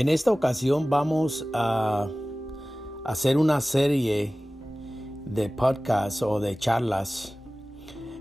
En esta ocasión vamos a hacer una serie de podcasts o de charlas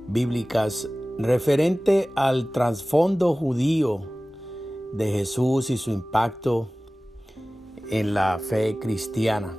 bíblicas referente al trasfondo judío de Jesús y su impacto en la fe cristiana.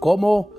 Cómo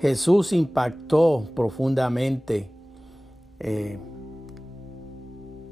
Jesús impactó profundamente eh,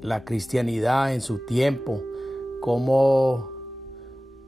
la cristianidad en su tiempo, cómo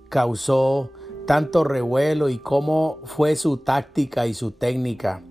causó tanto revuelo y cómo fue su táctica y su técnica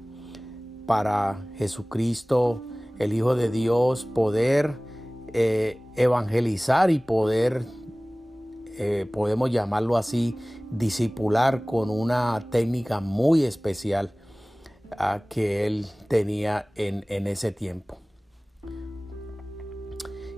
para Jesucristo, el Hijo de Dios, poder eh, evangelizar y poder, eh, podemos llamarlo así, discipular con una técnica muy especial que él tenía en, en ese tiempo.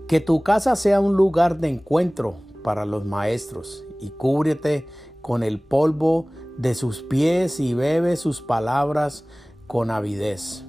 Que tu casa sea un lugar de encuentro para los maestros y cúbrete con el polvo de sus pies y bebe sus palabras con avidez.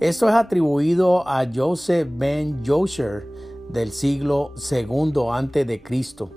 Esto es atribuido a Joseph ben Josher del siglo II antes de Cristo.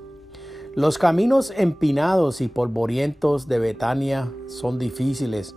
Los caminos empinados y polvorientos de Betania son difíciles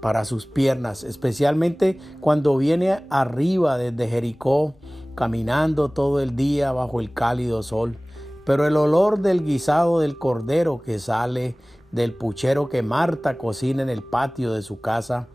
para sus piernas, especialmente cuando viene arriba desde Jericó, caminando todo el día bajo el cálido sol. Pero el olor del guisado del cordero que sale del puchero que Marta cocina en el patio de su casa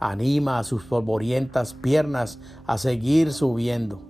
anima a sus polvorientas piernas a seguir subiendo.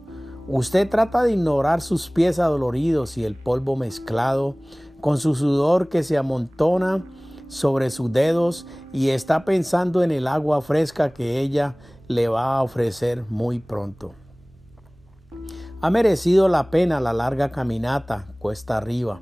Usted trata de ignorar sus pies adoloridos y el polvo mezclado con su sudor que se amontona sobre sus dedos y está pensando en el agua fresca que ella le va a ofrecer muy pronto. Ha merecido la pena la larga caminata cuesta arriba,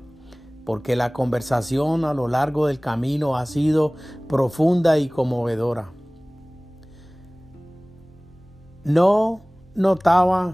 porque la conversación a lo largo del camino ha sido profunda y conmovedora. No notaba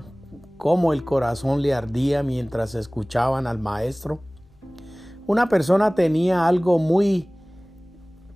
cómo el corazón le ardía mientras escuchaban al maestro. Una persona tenía algo muy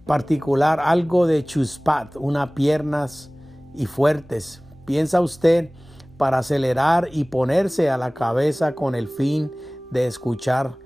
particular, algo de chuspat, unas piernas y fuertes. Piensa usted para acelerar y ponerse a la cabeza con el fin de escuchar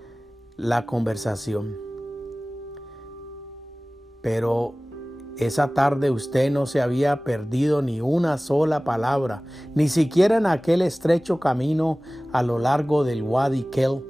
la conversación. Pero esa tarde usted no se había perdido ni una sola palabra, ni siquiera en aquel estrecho camino a lo largo del Wadi Kel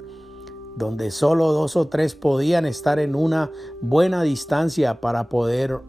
donde solo dos o tres podían estar en una buena distancia para poder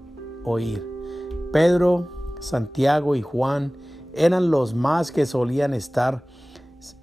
oír. Pedro, Santiago y Juan eran los más que solían estar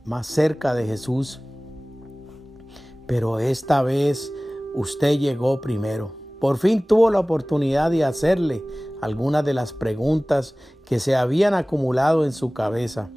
más cerca de Jesús. Pero esta vez usted llegó primero. Por fin tuvo la oportunidad de hacerle algunas de las preguntas que se habían acumulado en su cabeza.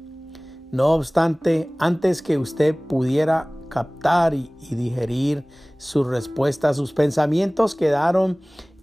No obstante, antes que usted pudiera captar y, digerir sus respuestas. Sus pensamientos quedaron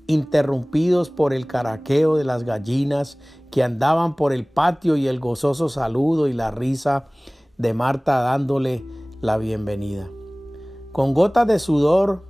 interrumpidos por el caraqueo de las gallinas que andaban por el patio y el gozoso saludo y la risa de Marta dándole la bienvenida. Con gotas de sudor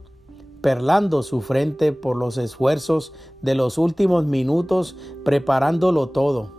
perlando su frente por los esfuerzos de los últimos minutos preparándolo todo.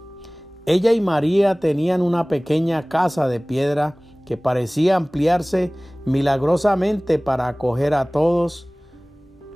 Ella y María tenían una pequeña casa de piedra que parecía ampliarse milagrosamente para acoger a todos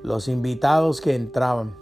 los invitados que entraban.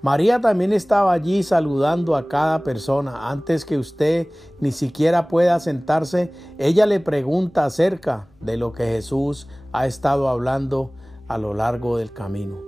María también estaba allí saludando a cada persona. Antes que usted ni siquiera pueda sentarse, ella le pregunta acerca de lo que Jesús ha estado hablando a lo largo del camino.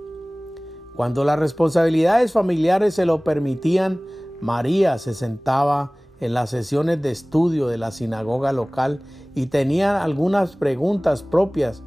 Cuando las responsabilidades familiares se lo permitían, María se sentaba en las sesiones de estudio de la sinagoga local y tenía algunas preguntas propias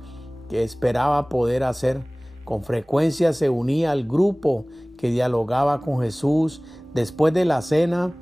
que esperaba poder hacer. Con frecuencia se unía al grupo que dialogaba con Jesús después de la cena,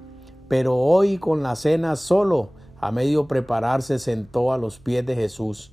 pero hoy con la cena solo, a medio prepararse, sentó a los pies de Jesús,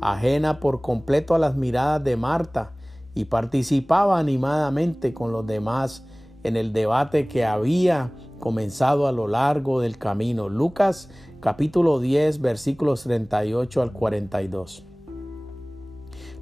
ajena por completo a las miradas de Marta, y participaba animadamente con los demás en el debate que había comenzado a lo largo del camino. Lucas capítulo 10 versículos 38 al 42.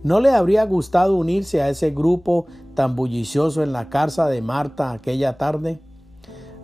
¿No le habría gustado unirse a ese grupo tan bullicioso en la casa de Marta aquella tarde?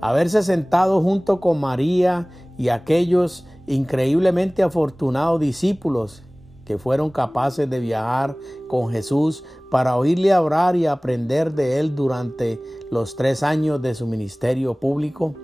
Haberse sentado junto con María y aquellos increíblemente afortunados discípulos que fueron capaces de viajar con Jesús para oírle hablar y aprender de él durante los tres años de su ministerio público?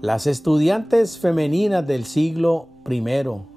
Las estudiantes femeninas del siglo I,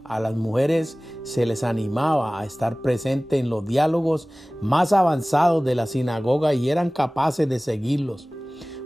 a las mujeres se les animaba a estar presentes en los diálogos más avanzados de la sinagoga y eran capaces de seguirlos.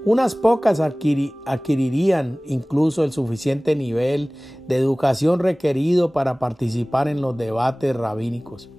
Unas pocas adquirirían incluso el suficiente nivel de educación requerido para participar en los debates rabínicos.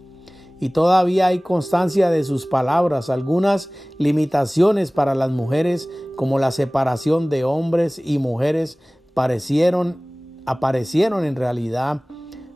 Y todavía hay constancia de sus palabras, algunas limitaciones para las mujeres como la separación de hombres y mujeres parecieron, aparecieron en realidad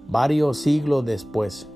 varios siglos después.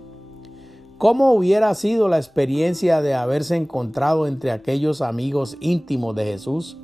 ¿Cómo hubiera sido la experiencia de haberse encontrado entre aquellos amigos íntimos de Jesús?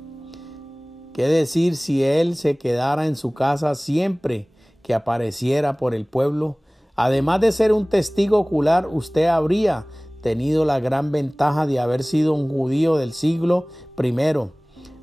¿Qué decir si él se quedara en su casa siempre que apareciera por el pueblo? Además de ser un testigo ocular, usted habría tenido la gran ventaja de haber sido un judío del siglo I,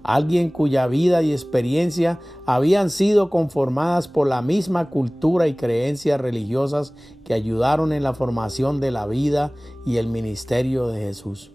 alguien cuya vida y experiencia habían sido conformadas por la misma cultura y creencias religiosas que ayudaron en la formación de la vida y el ministerio de Jesús.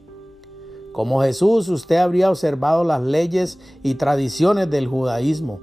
Como Jesús, usted habría observado las leyes y tradiciones del judaísmo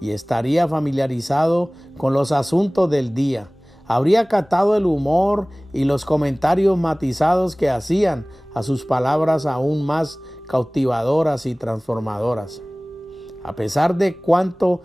y estaría familiarizado con los asuntos del día. Habría catado el humor y los comentarios matizados que hacían a sus palabras aún más cautivadoras y transformadoras. A pesar de cuánto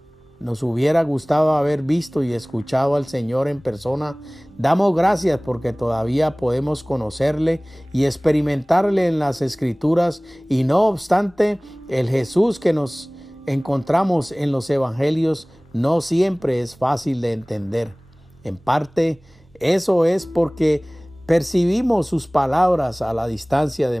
nos hubiera gustado haber visto y escuchado al Señor en persona, damos gracias porque todavía podemos conocerle y experimentarle en las escrituras y no obstante el Jesús que nos encontramos en los evangelios no siempre es fácil de entender. En parte eso es porque percibimos sus palabras a la distancia de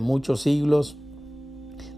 muchos siglos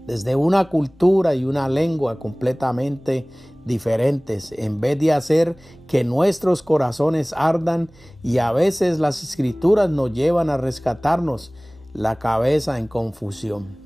desde una cultura y una lengua completamente diferentes, en vez de hacer que nuestros corazones ardan y a veces las escrituras nos llevan a rescatarnos la cabeza en confusión.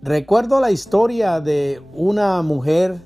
Recuerdo la historia de una mujer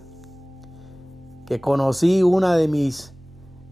que conocí, una de mis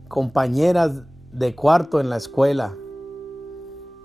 compañeras de cuarto en la escuela.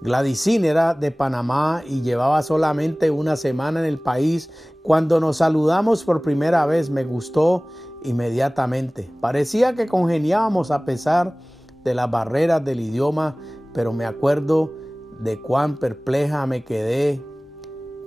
Gladysine era de Panamá y llevaba solamente una semana en el país. Cuando nos saludamos por primera vez me gustó inmediatamente. Parecía que congeniábamos a pesar de las barreras del idioma, pero me acuerdo de cuán perpleja me quedé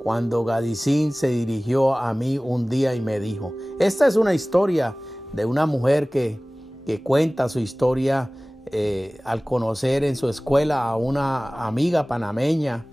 cuando Gadicín se dirigió a mí un día y me dijo, esta es una historia de una mujer que, que cuenta su historia eh, al conocer en su escuela a una amiga panameña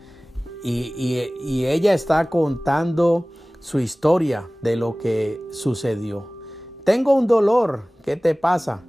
y, ella está contando su historia de lo que sucedió. Tengo un dolor, ¿qué te pasa?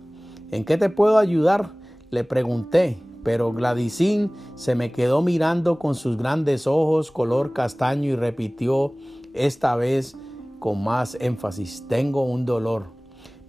¿En qué te puedo ayudar? Le pregunté, pero Gladysín se me quedó mirando con sus grandes ojos color castaño y repitió esta vez con más énfasis, tengo un dolor.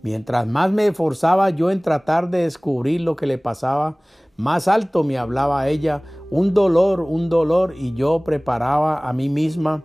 Mientras más me esforzaba yo en tratar de descubrir lo que le pasaba, más alto me hablaba ella, un dolor, un dolor, y yo preparaba a mí misma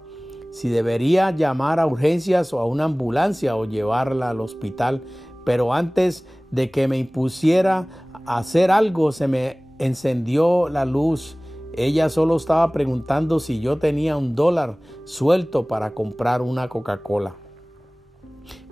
si debería llamar a urgencias o a una ambulancia o llevarla al hospital. Pero antes de que me impusiera a hacer algo, se me encendió la luz. Ella solo estaba preguntando si yo tenía un dólar suelto para comprar una Coca-Cola.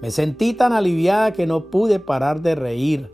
Me sentí tan aliviada que no pude parar de reír.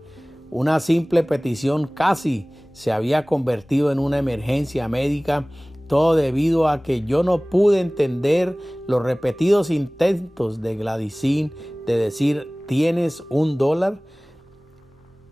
Una simple petición casi se había convertido en una emergencia médica, todo debido a que yo no pude entender los repetidos intentos de Gladysín de decir ¿tienes un dólar?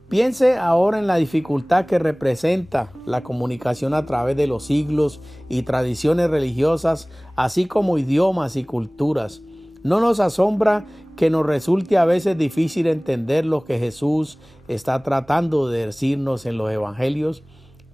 Piense ahora en la dificultad que representa la comunicación a través de los siglos y tradiciones religiosas, así como idiomas y culturas. No nos asombra que nos resulte a veces difícil entender lo que Jesús está tratando de decirnos en los evangelios,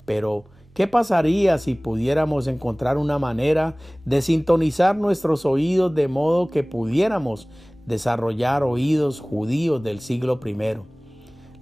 pero ¿qué pasaría si pudiéramos encontrar una manera de sintonizar nuestros oídos de modo que pudiéramos desarrollar oídos judíos del siglo primero?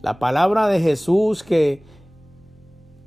La palabra de Jesús que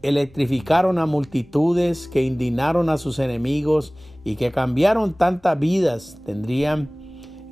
electrificaron a multitudes, que indignaron a sus enemigos y que cambiaron tantas vidas, tendrían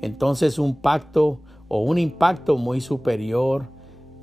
entonces un pacto o un impacto muy superior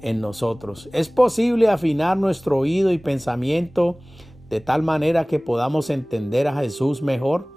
en nosotros. Es posible afinar nuestro oído y pensamiento de tal manera que podamos entender a Jesús mejor.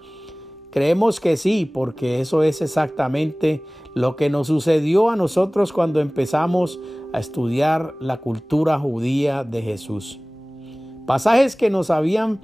Creemos que sí, porque eso es exactamente lo que nos sucedió a nosotros cuando empezamos a estudiar la cultura judía de Jesús. Pasajes que nos habían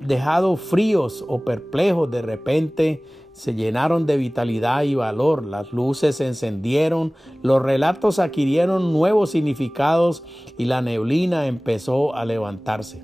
dejado fríos o perplejos de repente se llenaron de vitalidad y valor, las luces se encendieron, los relatos adquirieron nuevos significados y la neblina empezó a levantarse.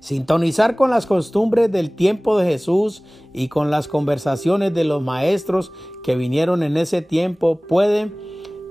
Sintonizar con las costumbres del tiempo de Jesús y con las conversaciones de los maestros que vinieron en ese tiempo puede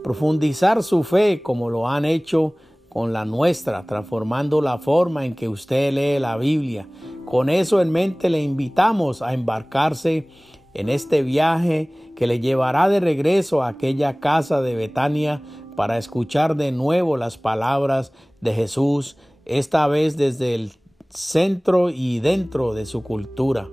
profundizar su fe como lo han hecho con la nuestra, transformando la forma en que usted lee la Biblia. Con eso en mente le invitamos a embarcarse en este viaje que le llevará de regreso a aquella casa de Betania para escuchar de nuevo las palabras de Jesús, esta vez desde el centro y dentro de su cultura.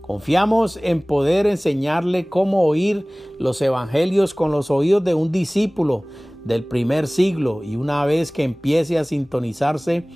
Confiamos en poder enseñarle cómo oír los evangelios con los oídos de un discípulo del primer siglo y una vez que empiece a sintonizarse,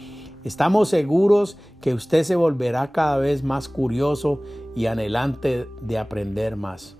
estamos seguros que usted se volverá cada vez más curioso y anhelante de aprender más.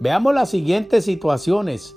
Veamos las siguientes situaciones,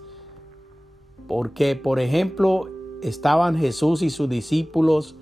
porque por ejemplo estaban Jesús y sus discípulos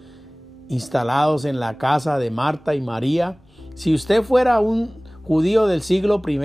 instalados en la casa de Marta y María. Si usted fuera un judío del siglo I,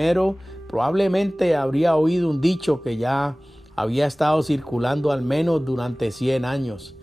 probablemente habría oído un dicho que ya había estado circulando al menos durante 100 años.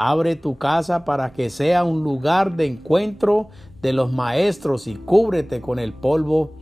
Abre tu casa para que sea un lugar de encuentro de los maestros y cúbrete con el polvo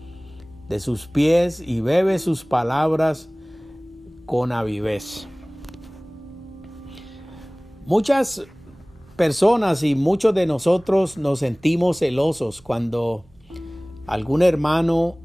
de sus pies y bebe sus palabras con avidez. Muchas personas y muchos de nosotros nos sentimos celosos cuando algún hermano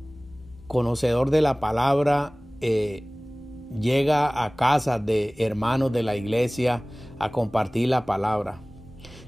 conocedor de la palabra eh, llega a casa de hermanos de la iglesia a compartir la palabra.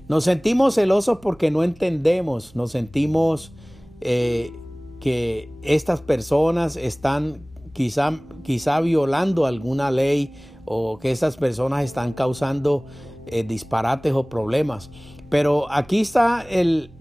Nos sentimos celosos porque no entendemos, nos sentimos eh, que estas personas están quizá, quizá violando alguna ley o que estas personas están causando eh, disparates o problemas. Pero aquí está el,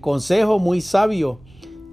consejo muy sabio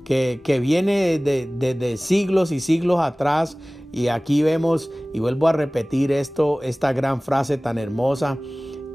que, viene de, de, siglos y siglos atrás. Y aquí vemos, y vuelvo a repetir esto, esta gran frase tan hermosa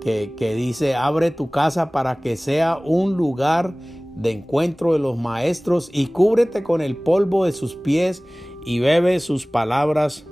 que, que dice, abre tu casa para que sea un lugar de encuentro de los maestros y cúbrete con el polvo de sus pies y bebe sus palabras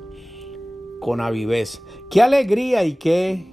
con avidez. Qué alegría y qué,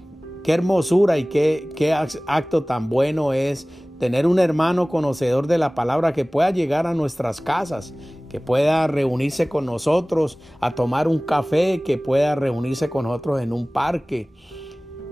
qué hermosura y qué, qué acto tan bueno es tener un hermano conocedor de la palabra que pueda llegar a nuestras casas, que pueda reunirse con nosotros a tomar un café, que pueda reunirse con nosotros en un parque,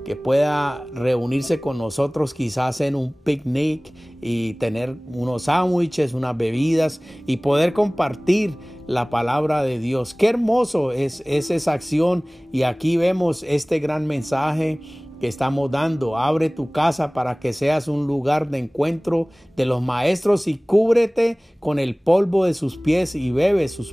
que pueda reunirse con nosotros quizás en un picnic y tener unos sándwiches, unas bebidas y poder compartir la palabra de Dios. Qué hermoso es, es esa acción y aquí vemos este gran mensaje que estamos dando. Abre tu casa para que seas un lugar de encuentro de los maestros y cúbrete con el polvo de sus pies y bebe sus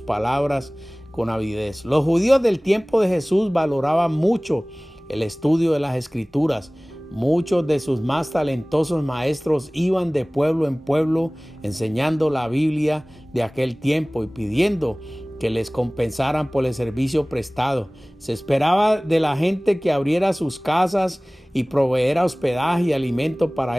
palabras con avidez. Los judíos del tiempo de Jesús valoraban mucho el estudio de las escrituras. Muchos de sus más talentosos maestros iban de pueblo en pueblo enseñando la Biblia de aquel tiempo y pidiendo que les compensaran por el servicio prestado. Se esperaba de la gente que abriera sus casas y proveera hospedaje y alimento para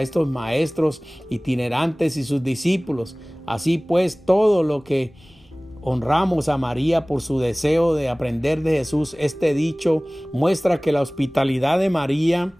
estos maestros itinerantes y sus discípulos. Así pues, todo lo que honramos a María por su deseo de aprender de Jesús, este dicho muestra que la hospitalidad de María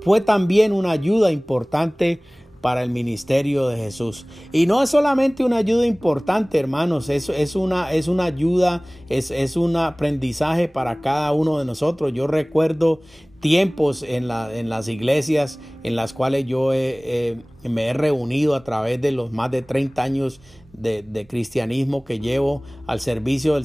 fue también una ayuda importante para el ministerio de Jesús. Y no es solamente una ayuda importante, hermanos, es, es, una, es una ayuda, es, es un aprendizaje para cada uno de nosotros. Yo recuerdo tiempos en, la, en las iglesias en las cuales yo me he reunido a través de los más de 30 años de, cristianismo que llevo al servicio del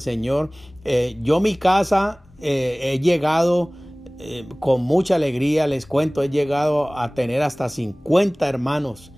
Señor. Eh, yo mi casa eh, he llegado eh, con mucha alegría, les cuento, he llegado a tener hasta 50 hermanos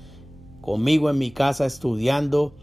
conmigo en mi casa estudiando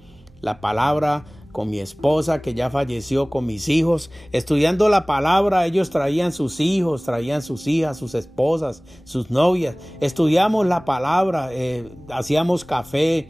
la palabra con mi esposa que ya falleció, con mis hijos, estudiando la palabra, ellos traían sus hijos, traían sus hijas, sus esposas, sus novias, estudiamos la palabra, eh, hacíamos café,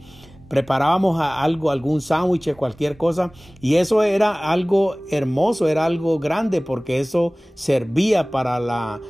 preparábamos algo, algún sándwich, cualquier cosa, y eso era algo hermoso, era algo grande, porque eso servía para la,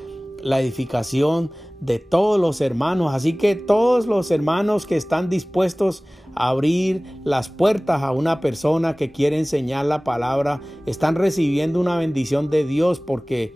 edificación de todos los hermanos. Así que todos los hermanos que están dispuestos a abrir las puertas a una persona que quiere enseñar la palabra, están recibiendo una bendición de Dios porque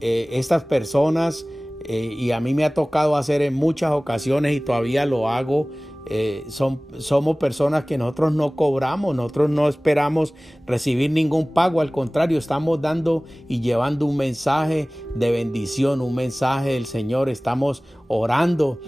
eh, estas personas, eh, y a mí me ha tocado hacer en muchas ocasiones y todavía lo hago, eh, son, somos personas que nosotros no cobramos, nosotros no esperamos recibir ningún pago, al contrario, estamos dando y llevando un mensaje de bendición, un mensaje del Señor, estamos orando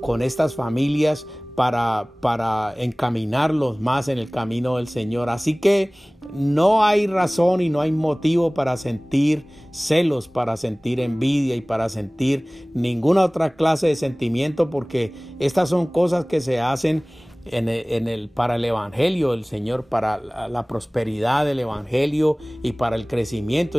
con estas familias para, para encaminarlos más en el camino del Señor. Así que no hay razón y no hay motivo para sentir celos, para sentir envidia y para sentir ninguna otra clase de sentimiento porque estas son cosas que se hacen en el, para el Evangelio del Señor, para la, la prosperidad del Evangelio y para el crecimiento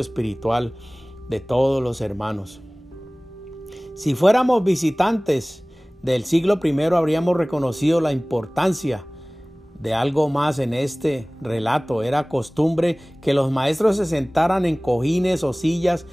espiritual de todos los hermanos. Si fuéramos visitantes, del siglo I habríamos reconocido la importancia de algo más en este relato. Era costumbre que los maestros se sentaran en cojines o sillas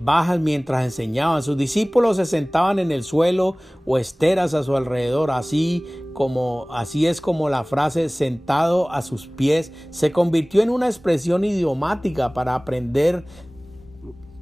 bajas mientras enseñaban. Sus discípulos se sentaban en el suelo o esteras a su alrededor, así como así es como la frase sentado a sus pies se convirtió en una expresión idiomática para aprender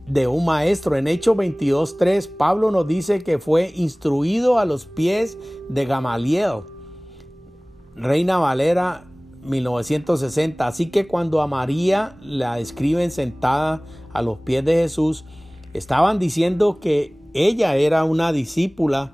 de un maestro. En Hechos 22.3, Pablo nos dice que fue instruido a los pies de Gamaliel, Reina Valera 1960. Así que cuando a María la escriben sentada a los pies de Jesús, estaban diciendo que ella era una discípula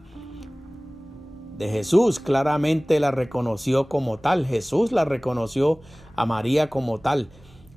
de Jesús. Claramente la reconoció como tal. Jesús la reconoció a María como tal.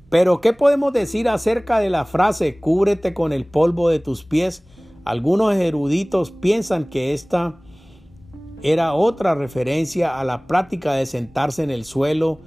Pero ¿qué podemos decir acerca de la frase cúbrete con el polvo de tus pies? Algunos eruditos piensan que esta era otra referencia a la práctica de sentarse en el suelo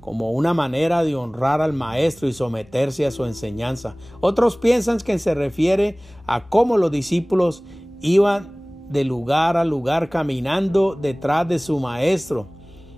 como una manera de honrar al maestro y someterse a su enseñanza. Otros piensan que se refiere a cómo los discípulos iban de lugar a lugar caminando detrás de su maestro,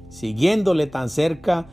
siguiéndole tan cerca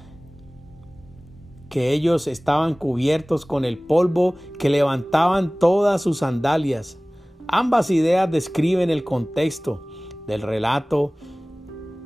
que ellos estaban cubiertos con el polvo que levantaban todas sus sandalias. Ambas ideas describen el contexto del relato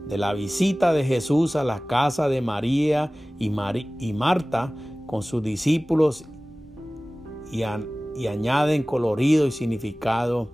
de la visita de Jesús a la casa de María y, y Marta con sus discípulos y, y añaden colorido y significado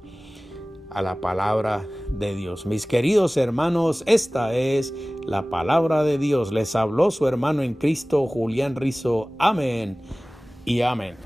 a la palabra de Dios. Mis queridos hermanos, esta es la palabra de Dios. Les habló su hermano en Cristo, Julián Rizo. Amén y amén.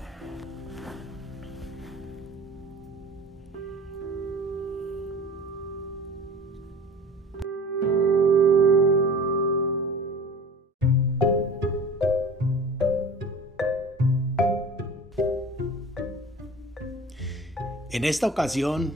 En esta ocasión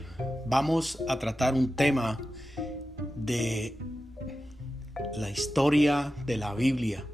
vamos a tratar un tema de la historia de la Biblia,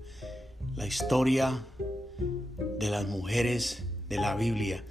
la historia de las mujeres de la Biblia,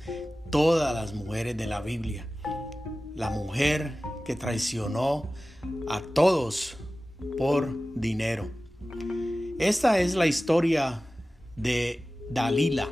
todas las mujeres de la Biblia, la mujer que traicionó a todos por dinero. Esta es la historia de Dalila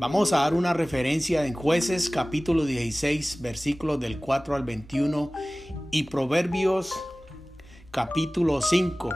Vamos a dar una referencia en jueces capítulo 16 versículos del 4 al 21 y Proverbios capítulo 5.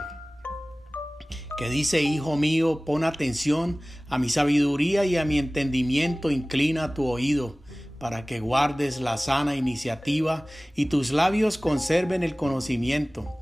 que dice, Hijo mío, pon atención a mi sabiduría y a mi entendimiento, inclina tu oído, para que guardes la sana iniciativa y tus labios conserven el conocimiento.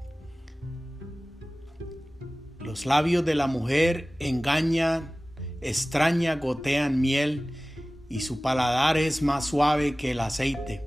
Los labios de la mujer engañan, extraña, gotean miel, y su paladar es más suave que el aceite.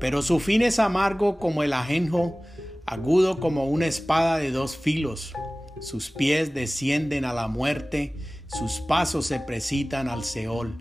Pero su fin es amargo como el ajenjo, agudo como una espada de dos filos. Sus pies descienden a la muerte, sus pasos se precitan al Seol.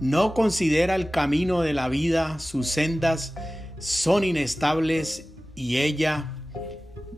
No considera el camino de la vida, sus sendas son inestables y ella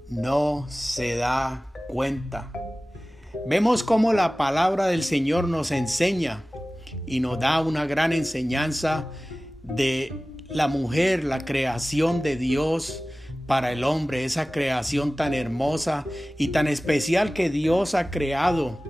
no se da cuenta. Vemos cómo la palabra del Señor nos enseña y nos da una gran enseñanza de la mujer, la creación de Dios para el hombre, esa creación tan hermosa y tan especial que Dios ha creado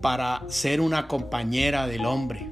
para ser una compañera del hombre.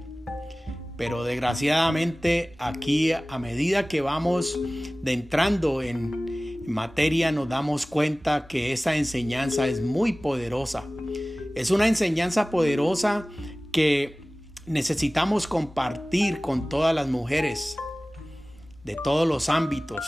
Pero desgraciadamente aquí a medida que vamos entrando en materia nos damos cuenta que esa enseñanza es muy poderosa. Es una enseñanza poderosa que necesitamos compartir con todas las mujeres de todos los ámbitos,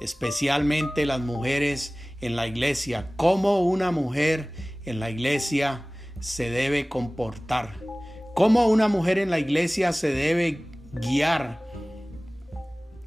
especialmente las mujeres en la iglesia, cómo una mujer en la iglesia se debe comportar, cómo una mujer en la iglesia se debe guiar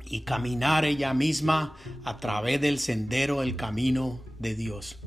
y caminar ella misma a través del sendero, el camino de Dios.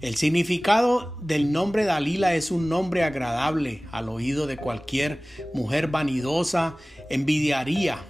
El significado del nombre Dalila es un nombre agradable al oído de cualquier mujer vanidosa, envidiaría,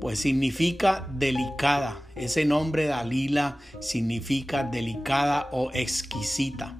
pues significa delicada. Ese nombre Dalila significa delicada o exquisita.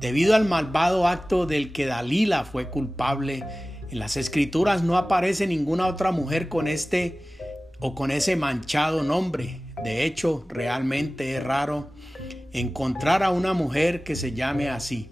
Debido al malvado acto del que Dalila fue culpable, en las escrituras no aparece ninguna otra mujer con este o con ese manchado nombre. De hecho, realmente es raro encontrar a una mujer que se llame así.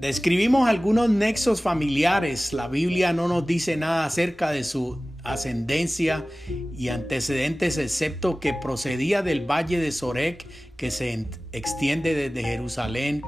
Describimos algunos nexos familiares. La Biblia no nos dice nada acerca de su ascendencia y antecedentes, excepto que procedía del valle de Sorek, que se extiende desde Jerusalén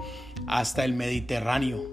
hasta el Mediterráneo,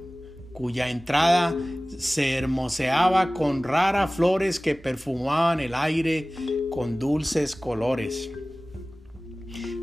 cuya entrada se hermoseaba con raras flores que perfumaban el aire con dulces colores.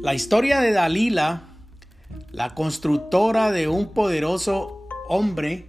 La historia de Dalila, la constructora de un poderoso hombre,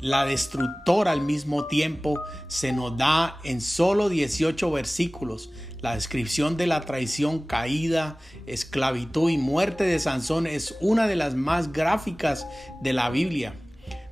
la destructora al mismo tiempo, se nos da en solo 18 versículos. La descripción de la traición, caída, esclavitud y muerte de Sansón es una de las más gráficas de la Biblia.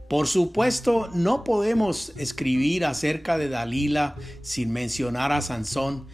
Por supuesto, no podemos escribir acerca de Dalila sin mencionar a Sansón,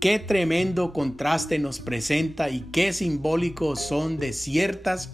Qué tremendo contraste nos presenta y qué simbólicos son de ciertas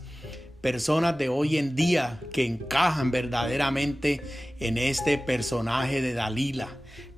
personas de hoy en día que encajan verdaderamente en este personaje de Dalila.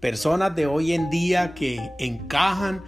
Personas de hoy en día que encajan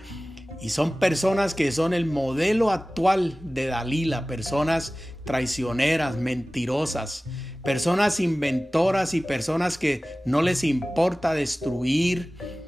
y son personas que son el modelo actual de Dalila, personas traicioneras, mentirosas, personas inventoras y personas que no les importa destruir,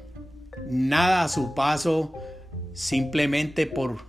nada a su paso simplemente por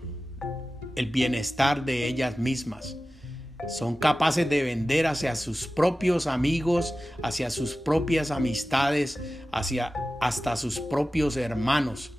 el bienestar de ellas mismas. Son capaces de vender hacia sus propios amigos, hacia sus propias amistades, hacia hasta sus propios hermanos.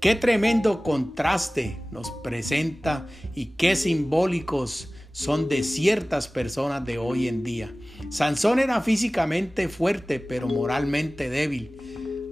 Qué tremendo contraste nos presenta y qué simbólicos son de ciertas personas de hoy en día. Sansón era físicamente fuerte, pero moralmente débil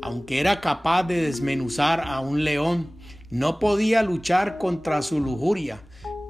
aunque era capaz de desmenuzar a un león, no podía luchar contra su lujuria.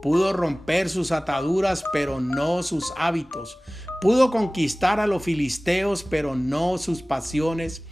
Pudo romper sus ataduras, pero no sus hábitos. Pudo conquistar a los filisteos, pero no sus pasiones.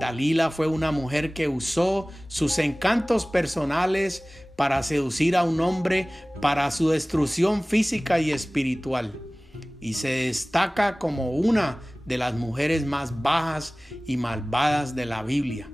Dalila fue una mujer que usó sus encantos personales para seducir a un hombre para su destrucción física y espiritual. Y se destaca como una de las mujeres más bajas y malvadas de la Biblia,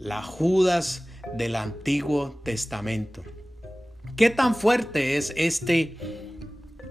la Judas del Antiguo Testamento. ¿Qué tan fuerte es este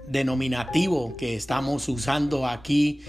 denominativo que estamos usando aquí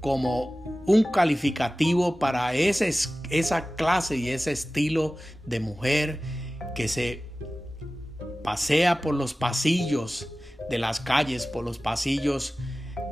como un calificativo para esa clase y ese estilo de mujer que se pasea por los pasillos de las calles, por los pasillos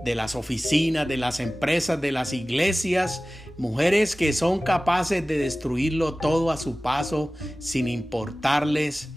de las oficinas, de las empresas, de las iglesias, mujeres que son capaces de destruirlo todo a su paso sin importarles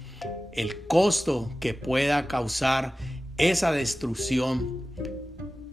el costo que pueda causar esa destrucción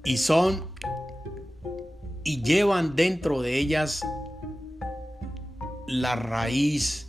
y son y llevan dentro de ellas la raíz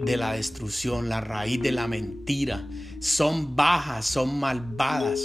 de la destrucción, la raíz de la mentira. Son bajas, son malvadas,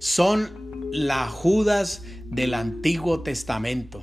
son las Judas del Antiguo Testamento.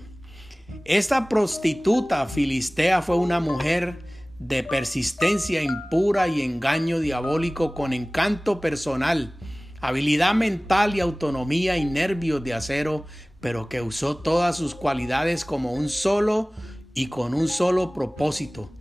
Esta prostituta filistea fue una mujer de persistencia impura y engaño diabólico con encanto personal, habilidad mental y autonomía y nervios de acero, pero que usó todas sus cualidades como un solo y con un solo propósito,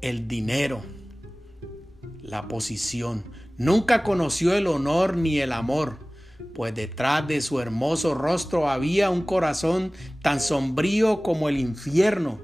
el dinero, la posición. Nunca conoció el honor ni el amor, pues detrás de su hermoso rostro había un corazón tan sombrío como el infierno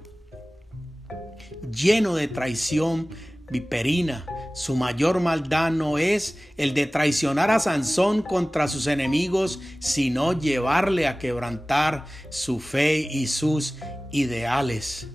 lleno de traición viperina. Su mayor maldad no es el de traicionar a Sansón contra sus enemigos, sino llevarle a quebrantar su fe y sus ideales.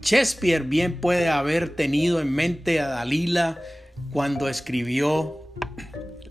Shakespeare bien puede haber tenido en mente a Dalila cuando escribió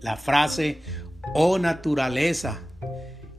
la frase, oh naturaleza,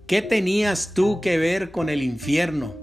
¿qué tenías tú que ver con el infierno?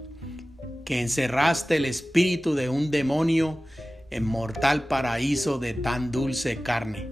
que encerraste el espíritu de un demonio en mortal paraíso de tan dulce carne.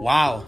¡Wow!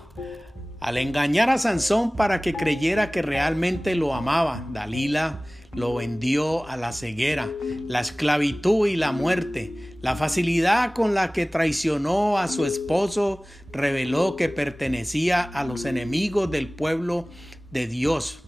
Al engañar a Sansón para que creyera que realmente lo amaba, Dalila lo vendió a la ceguera, la esclavitud y la muerte. La facilidad con la que traicionó a su esposo reveló que pertenecía a los enemigos del pueblo de Dios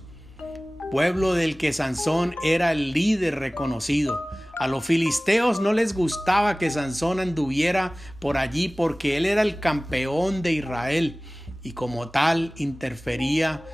pueblo del que Sansón era el líder reconocido. A los filisteos no les gustaba que Sansón anduviera por allí porque él era el campeón de Israel y como tal interfería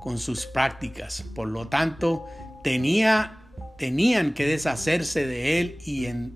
con sus prácticas. Por lo tanto, tenía, tenían que deshacerse de él y en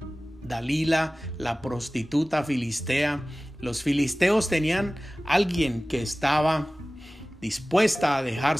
Dalila, la prostituta filistea, los filisteos tenían alguien que estaba dispuesta a dejar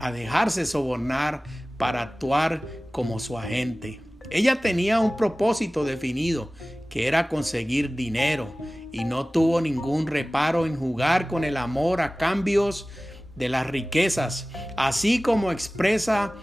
a dejarse sobornar para actuar como su agente. Ella tenía un propósito definido, que era conseguir dinero, y no tuvo ningún reparo en jugar con el amor a cambios de las riquezas, así como expresa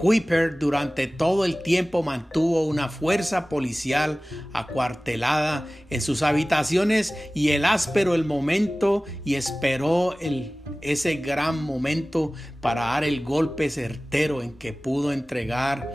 Kuiper durante todo el tiempo mantuvo una fuerza policial acuartelada en sus habitaciones y el áspero el momento y esperó el, ese gran momento para dar el golpe certero en que pudo entregar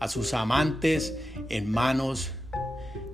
a sus amantes en manos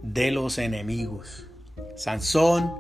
de los enemigos. Sansón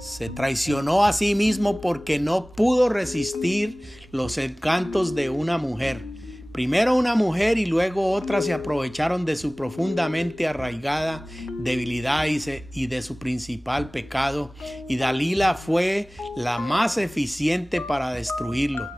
se traicionó a sí mismo porque no pudo resistir los encantos de una mujer. Primero una mujer y luego otra se aprovecharon de su profundamente arraigada debilidad y de su principal pecado, y Dalila fue la más eficiente para destruirlo.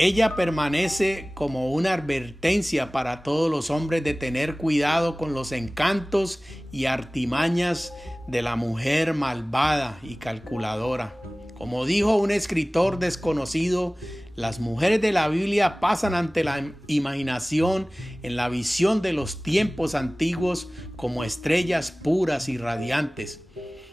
Ella permanece como una advertencia para todos los hombres de tener cuidado con los encantos y artimañas de la mujer malvada y calculadora. Como dijo un escritor desconocido, las mujeres de la Biblia pasan ante la imaginación en la visión de los tiempos antiguos como estrellas puras y radiantes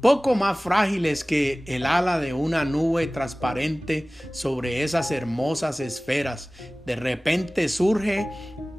poco más frágiles que el ala de una nube transparente sobre esas hermosas esferas. De repente surge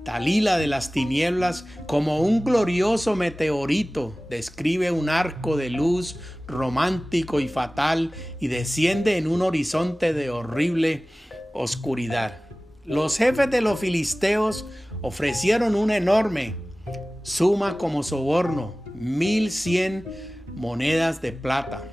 Talila de las tinieblas como un glorioso meteorito, describe un arco de luz romántico y fatal y desciende en un horizonte de horrible oscuridad. Los jefes de los filisteos ofrecieron una enorme suma como soborno, mil cien monedas de plata.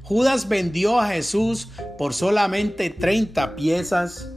Judas vendió a Jesús por solamente 30 piezas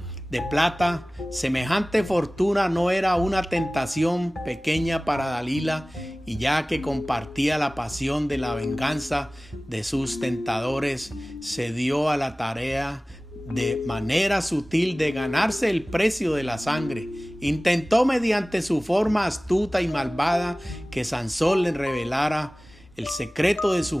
de plata. Semejante fortuna no era una tentación pequeña para Dalila y ya que compartía la pasión de la venganza de sus tentadores, se dio a la tarea de manera sutil de ganarse el precio de la sangre. Intentó mediante su forma astuta y malvada que Sansón le revelara el secreto de su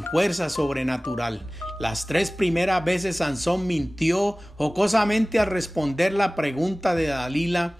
fuerza sobrenatural. Las tres primeras veces Sansón mintió jocosamente al responder la pregunta de Dalila,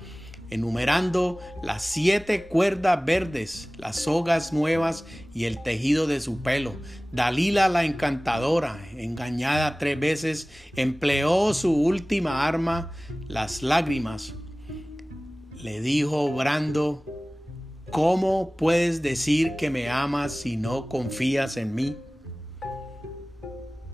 enumerando las siete cuerdas verdes, las sogas nuevas y el tejido de su pelo. Dalila la encantadora, engañada tres veces, empleó su última arma, las lágrimas. Le dijo Brando, ¿cómo puedes decir que me amas si no confías en mí?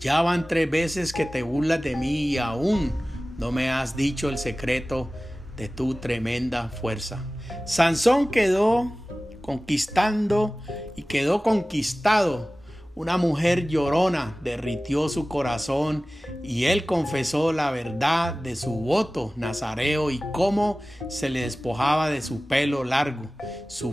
Ya van tres veces que te burlas de mí y aún no me has dicho el secreto de tu tremenda fuerza. Sansón quedó conquistando y quedó conquistado. Una mujer llorona derritió su corazón y él confesó la verdad de su voto nazareo y cómo se le despojaba de su pelo largo. Su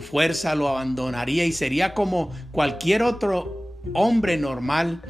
fuerza lo abandonaría y sería como cualquier otro hombre normal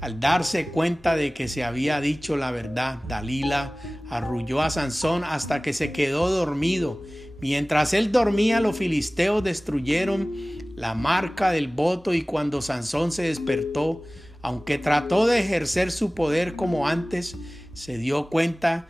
al darse cuenta de que se había dicho la verdad, Dalila arrulló a Sansón hasta que se quedó dormido. Mientras él dormía, los filisteos destruyeron la marca del voto y cuando Sansón se despertó, aunque trató de ejercer su poder como antes, se dio cuenta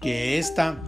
que esta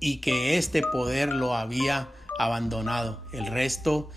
y que este poder lo había abandonado. El resto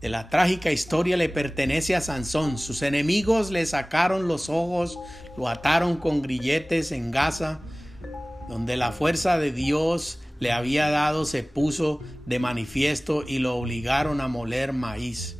de la trágica historia le pertenece a Sansón. Sus enemigos le sacaron los ojos, lo ataron con grilletes en Gaza, donde la fuerza de Dios le había dado se puso de manifiesto y lo obligaron a moler maíz.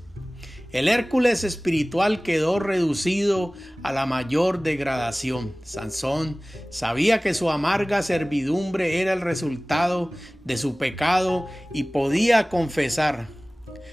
El Hércules espiritual quedó reducido a la mayor degradación. Sansón sabía que su amarga servidumbre era el resultado de su pecado y podía confesar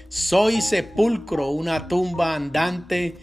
soy sepulcro, una tumba andante,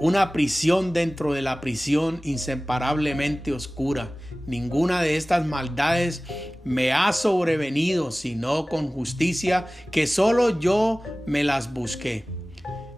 una prisión dentro de la prisión inseparablemente oscura. Ninguna de estas maldades me ha sobrevenido, sino con justicia que solo yo me las busqué.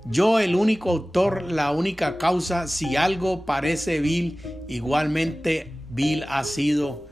Yo el único autor, la única causa, si algo parece vil, igualmente vil ha sido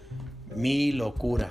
mi locura.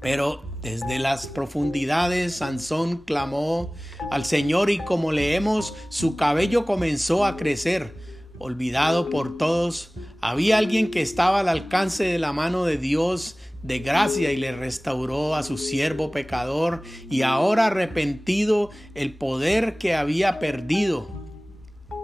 Pero desde las profundidades Sansón clamó al Señor y como leemos, su cabello comenzó a crecer. Olvidado por todos, había alguien que estaba al alcance de la mano de Dios de gracia y le restauró a su siervo pecador y ahora arrepentido el poder que había perdido.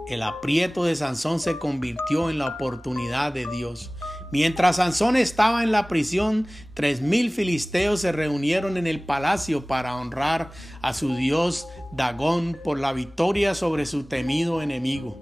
El aprieto de Sansón se convirtió en la oportunidad de Dios. Mientras Sansón estaba en la prisión, tres mil filisteos se reunieron en el palacio para honrar a su dios Dagón por la victoria sobre su temido enemigo.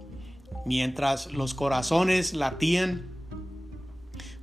Mientras los corazones latían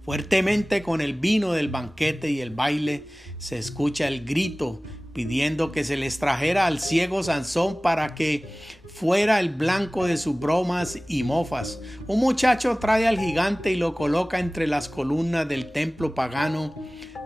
fuertemente con el vino del banquete y el baile, se escucha el grito pidiendo que se les trajera al ciego Sansón para que fuera el blanco de sus bromas y mofas. Un muchacho trae al gigante y lo coloca entre las columnas del templo pagano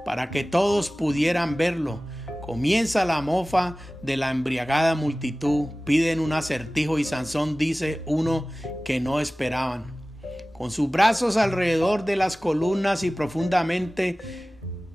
para que todos pudieran verlo. Comienza la mofa de la embriagada multitud, piden un acertijo y Sansón dice uno que no esperaban. Con sus brazos alrededor de las columnas y profundamente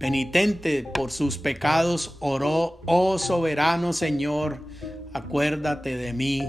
penitente por sus pecados, oró, oh soberano Señor, acuérdate de mí.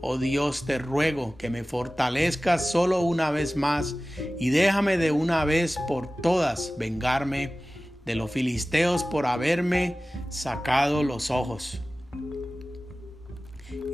Oh Dios, te ruego que me fortalezcas solo una vez más y déjame de una vez por todas vengarme de los filisteos por haberme sacado los ojos.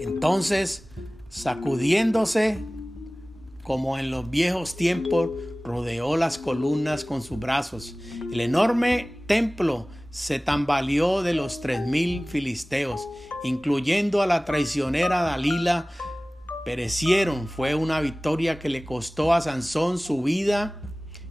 Entonces, sacudiéndose como en los viejos tiempos, rodeó las columnas con sus brazos. El enorme templo se tambaleó de los tres mil filisteos, incluyendo a la traicionera Dalila, perecieron. Fue una victoria que le costó a Sansón su vida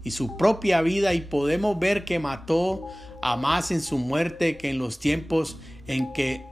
y su propia vida y podemos ver que mató a más en su muerte que en los tiempos en que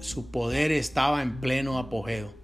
su poder estaba en pleno apogeo.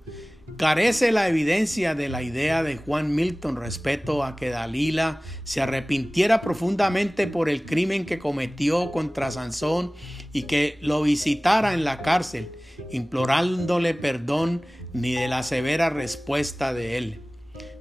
Carece la evidencia de la idea de Juan Milton respecto a que Dalila se arrepintiera profundamente por el crimen que cometió contra Sansón y que lo visitara en la cárcel, implorándole perdón ni de la severa respuesta de él.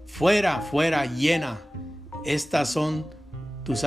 Fuera, fuera, llena. Estas son tus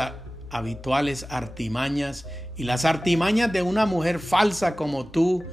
habituales artimañas y las artimañas de una mujer falsa como tú,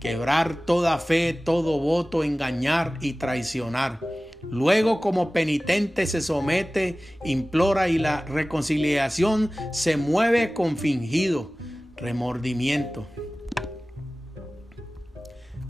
quebrar toda fe, todo voto, engañar y traicionar. Luego como penitente se somete, implora y la reconciliación se mueve con fingido remordimiento.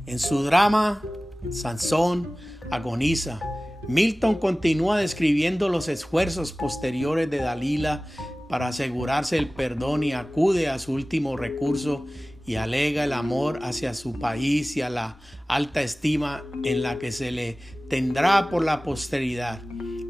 En su drama, Sansón agoniza. Milton continúa describiendo los esfuerzos posteriores de Dalila para asegurarse el perdón y acude a su último recurso y alega el amor hacia su país y a la alta estima en la que se le tendrá por la posteridad.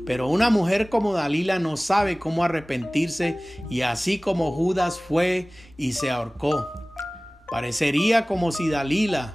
Pero una mujer como Dalila no sabe cómo arrepentirse y así como Judas fue y se ahorcó. Parecería como si Dalila,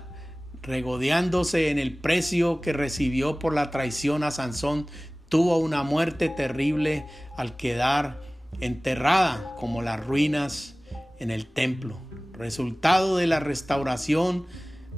regodeándose en el precio que recibió por la traición a Sansón, tuvo una muerte terrible al quedar enterrada como las ruinas en el templo, resultado de la restauración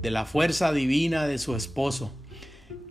de la fuerza divina de su esposo.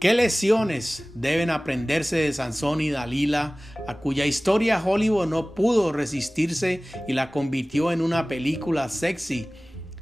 ¿Qué lecciones deben aprenderse de Sansón y Dalila, a cuya historia Hollywood no pudo resistirse y la convirtió en una película sexy,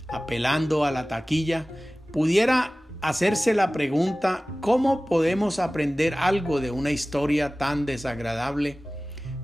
apelando a la taquilla? Pudiera hacerse la pregunta, ¿cómo podemos aprender algo de una historia tan desagradable?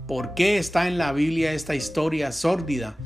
¿Por qué está en la Biblia esta historia sórdida?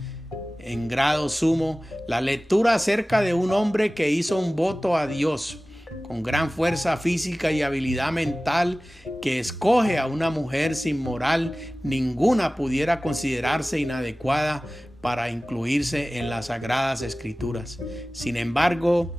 En grado sumo, la lectura acerca de un hombre que hizo un voto a Dios con gran fuerza física y habilidad mental que escoge a una mujer sin moral, ninguna pudiera considerarse inadecuada para incluirse en las sagradas escrituras. Sin embargo,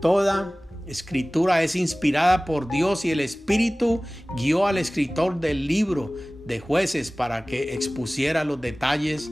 toda escritura es inspirada por Dios y el Espíritu guió al escritor del libro de jueces para que expusiera los detalles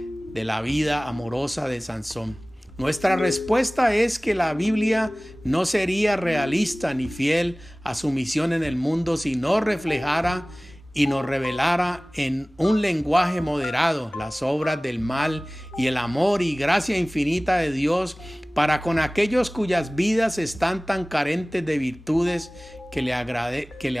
de la vida amorosa de Sansón. Nuestra respuesta es que la Biblia no sería realista ni fiel a su misión en el mundo si no reflejara y nos revelara en un lenguaje moderado las obras del mal y el amor y gracia infinita de Dios para con aquellos cuyas vidas están tan carentes de virtudes que le, agrade, que le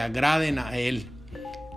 agraden a Él.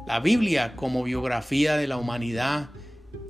La Biblia como biografía de la humanidad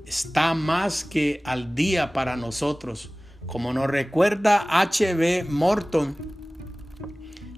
está más que al día para nosotros. Como nos recuerda H.B. Morton,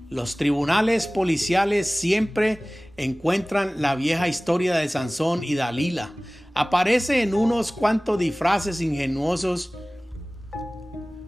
los tribunales policiales siempre encuentran la vieja historia de Sansón y Dalila. Aparece en unos cuantos disfraces ingenuosos,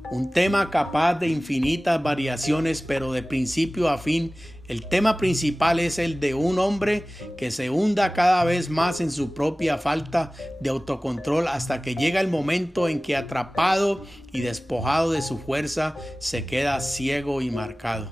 un tema capaz de infinitas variaciones, pero de principio a fin el tema principal es el de un hombre que se hunda cada vez más en su propia falta de autocontrol hasta que llega el momento en que atrapado y despojado de su fuerza se queda ciego y marcado.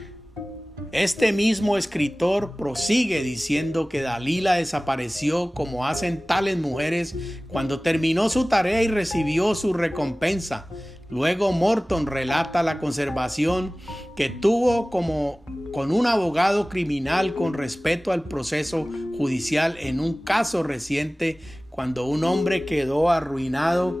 Este mismo escritor prosigue diciendo que Dalila desapareció como hacen tales mujeres cuando terminó su tarea y recibió su recompensa. Luego Morton relata la conservación que tuvo como con un abogado criminal con respecto al proceso judicial en un caso reciente cuando un hombre quedó arruinado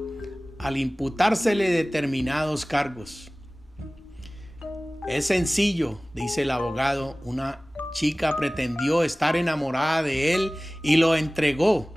al imputársele determinados cargos. Es sencillo, dice el abogado, una chica pretendió estar enamorada de él y lo entregó.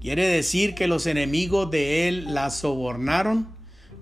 ¿Quiere decir que los enemigos de él la sobornaron?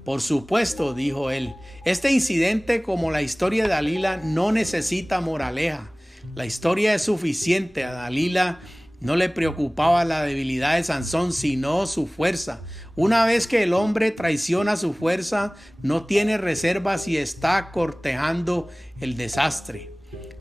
Por supuesto, dijo él, este incidente como la historia de Dalila no necesita moraleja. La historia es suficiente. A Dalila no le preocupaba la debilidad de Sansón, sino su fuerza. Una vez que el hombre traiciona su fuerza, no tiene reservas y está cortejando el desastre.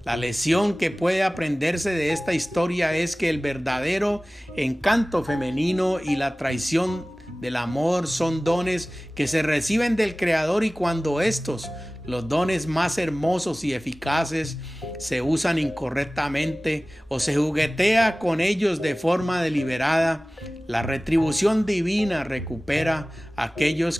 La lección que puede aprenderse de esta historia es que el verdadero encanto femenino y la traición del amor son dones que se reciben del Creador y cuando estos, los dones más hermosos y eficaces, se usan incorrectamente o se juguetea con ellos de forma deliberada, la retribución divina recupera a aquellos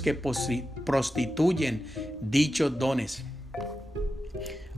que prostituyen dichos dones.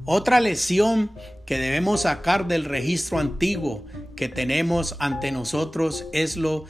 Otra lección que debemos sacar del registro antiguo que tenemos ante nosotros es lo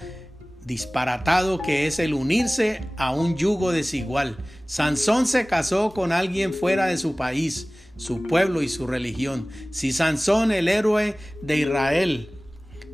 disparatado que es el unirse a un yugo desigual. Sansón se casó con alguien fuera de su país, su pueblo y su religión. Si Sansón, el héroe de Israel,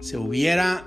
se hubiera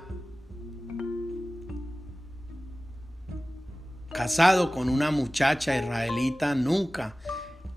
casado con una muchacha israelita, nunca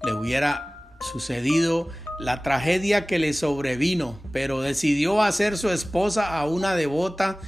le hubiera sucedido la tragedia que le sobrevino, pero decidió hacer su esposa a una devota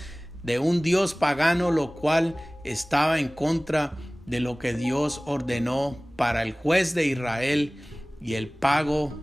de un dios pagano, lo cual estaba en contra de lo que Dios ordenó para el juez de Israel y el pago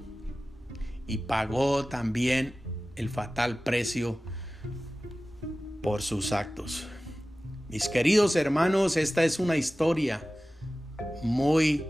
y pagó también el fatal precio por sus actos. Mis queridos hermanos, esta es una historia muy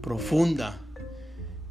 profunda.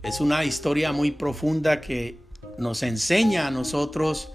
Es una historia muy profunda que nos enseña a nosotros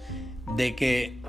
de que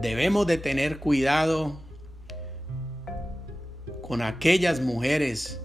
debemos de tener cuidado con aquellas mujeres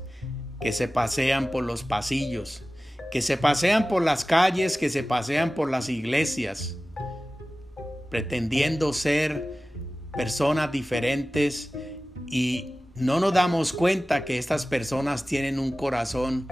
que se pasean por los pasillos, que se pasean por las calles, que se pasean por las iglesias, pretendiendo ser personas diferentes. Y no nos damos cuenta que estas personas tienen un corazón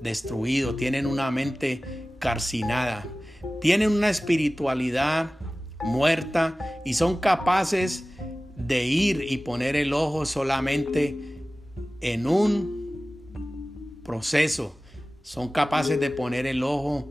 destruido, tienen una mente carcinada, tienen una espiritualidad muerta y son capaces de ir y poner el ojo solamente en un proceso. Son capaces de poner el ojo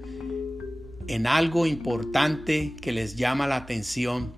en algo importante que les llama la atención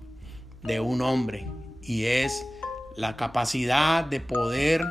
de un hombre y es la capacidad de poder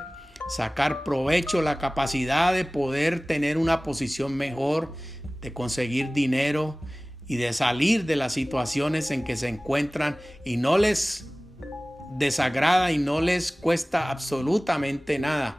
sacar provecho, la capacidad de poder tener una posición mejor, de conseguir dinero y de salir de las situaciones en que se encuentran y no les desagrada y no les cuesta absolutamente nada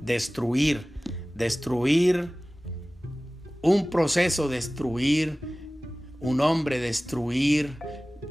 destruir, destruir un proceso, destruir un hombre, destruir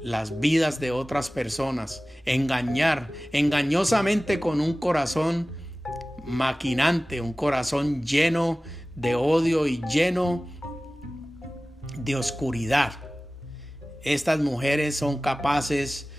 las vidas de otras personas, engañar engañosamente con un corazón maquinante, un corazón lleno de odio y lleno de oscuridad. Estas mujeres son capaces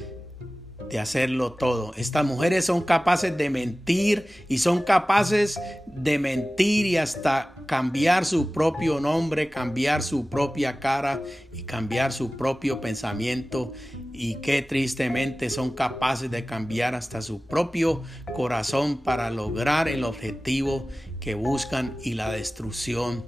de hacerlo todo. Estas mujeres son capaces de mentir y son capaces de mentir y hasta cambiar su propio nombre, cambiar su propia cara y cambiar su propio pensamiento y que tristemente son capaces de cambiar hasta su propio corazón para lograr el objetivo que buscan y la destrucción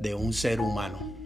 de un ser humano.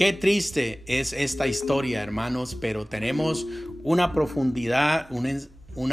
Qué triste es esta historia, hermanos, pero tenemos una profundidad, un, un,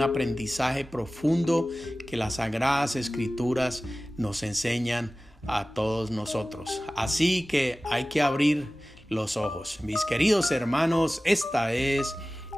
aprendizaje profundo que las sagradas escrituras nos enseñan a todos nosotros. Así que hay que abrir los ojos. Mis queridos hermanos, esta es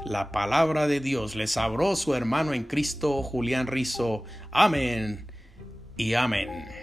la palabra de Dios. Les habló su hermano en Cristo, Julián Rizo. Amén y amén.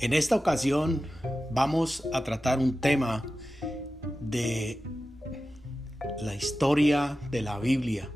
En esta ocasión vamos a tratar un tema de la historia de la Biblia,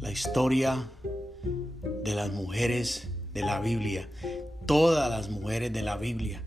la historia de las mujeres de la Biblia, todas las mujeres de la Biblia,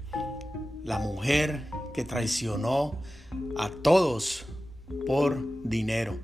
la mujer que traicionó a todos por dinero.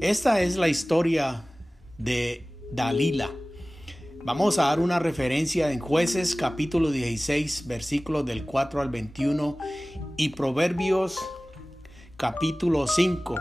Esta es la historia de Dalila. Vamos a dar una referencia en jueces capítulo 16 versículos del 4 al 21 y Proverbios capítulo 5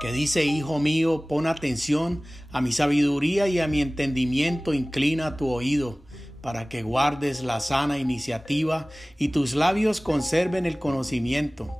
que dice, Hijo mío, pon atención a mi sabiduría y a mi entendimiento, inclina tu oído para que guardes la sana iniciativa y tus labios conserven el conocimiento.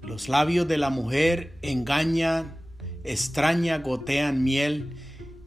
Los labios de la mujer engañan extraña gotean miel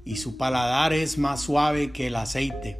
y su paladar es más suave que el aceite.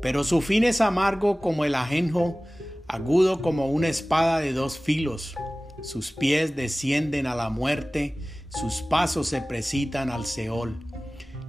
Pero su fin es amargo como el ajenjo, agudo como una espada de dos filos. Sus pies descienden a la muerte, sus pasos se precitan al Seol.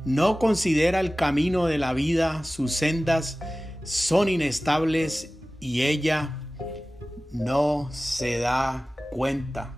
No considera el camino de la vida, sus sendas son inestables y ella no se da cuenta.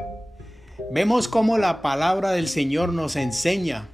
Vemos cómo la palabra del Señor nos enseña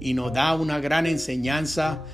y nos da una gran enseñanza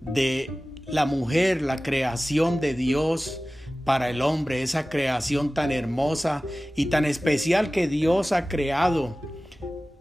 de la mujer, la creación de Dios, para el hombre, esa creación tan hermosa y tan especial que Dios ha creado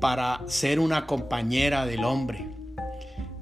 para ser una compañera del hombre.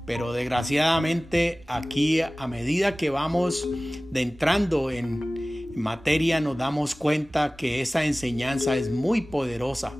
Pero desgraciadamente aquí a medida que vamos entrando en materia nos damos cuenta que esa enseñanza es muy poderosa.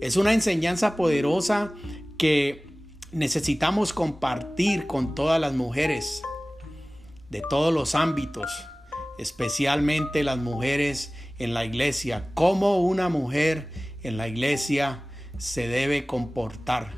Es una enseñanza poderosa que necesitamos compartir con todas las mujeres de todos los ámbitos, especialmente las mujeres en la iglesia, cómo una mujer en la iglesia se debe comportar,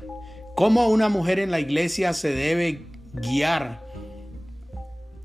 cómo una mujer en la iglesia se debe guiar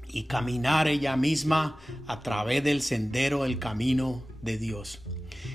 y caminar ella misma a través del sendero, el camino de Dios.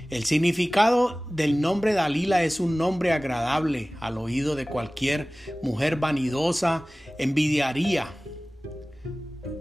El significado del nombre Dalila es un nombre agradable al oído de cualquier mujer vanidosa, envidiaría,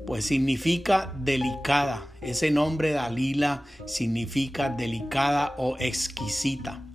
pues significa delicada. Ese nombre Dalila significa delicada o exquisita.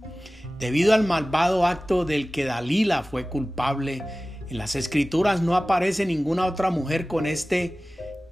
Debido al malvado acto del que Dalila fue culpable, en las escrituras no aparece ninguna otra mujer con este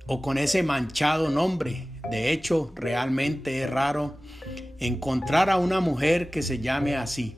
o con ese manchado nombre. De hecho, realmente es raro encontrar a una mujer que se llame así.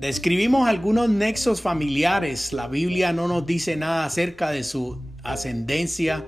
Describimos algunos nexos familiares. La Biblia no nos dice nada acerca de su ascendencia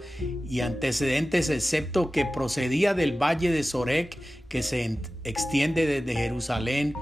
y antecedentes, excepto que procedía del valle de Sorek, que se extiende desde Jerusalén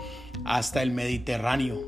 hasta el Mediterráneo,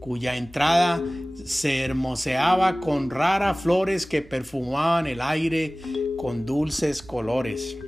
cuya entrada se hermoseaba con raras flores que perfumaban el aire con dulces colores.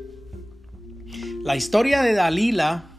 La historia de Dalila,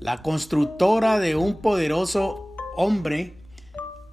la constructora de un poderoso hombre,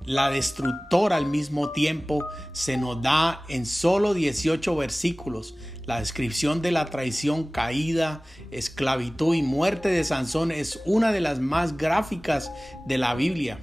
la destructora al mismo tiempo, se nos da en solo 18 versículos. La descripción de la traición, caída, esclavitud y muerte de Sansón es una de las más gráficas de la Biblia.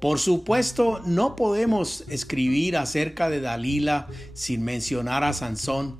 Por supuesto, no podemos escribir acerca de Dalila sin mencionar a Sansón,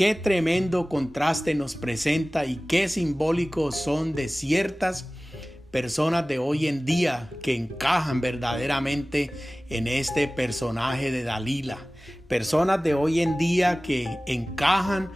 Qué tremendo contraste nos presenta y qué simbólicos son de ciertas personas de hoy en día que encajan verdaderamente en este personaje de Dalila. Personas de hoy en día que encajan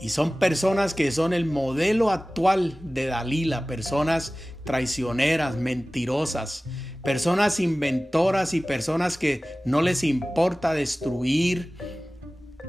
y son personas que son el modelo actual de Dalila, personas traicioneras, mentirosas, personas inventoras y personas que no les importa destruir,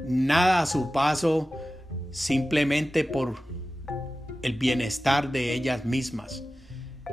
nada a su paso simplemente por el bienestar de ellas mismas.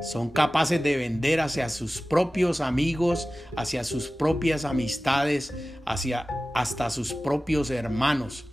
Son capaces de vender hacia sus propios amigos, hacia sus propias amistades, hacia hasta sus propios hermanos.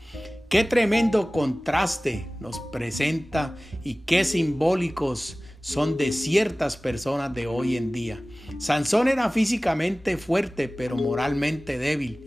Qué tremendo contraste nos presenta y qué simbólicos son de ciertas personas de hoy en día. Sansón era físicamente fuerte, pero moralmente débil.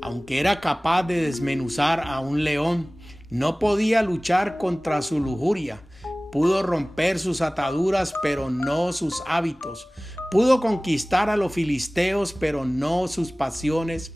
Aunque era capaz de desmenuzar a un león, no podía luchar contra su lujuria. Pudo romper sus ataduras, pero no sus hábitos. Pudo conquistar a los filisteos, pero no sus pasiones.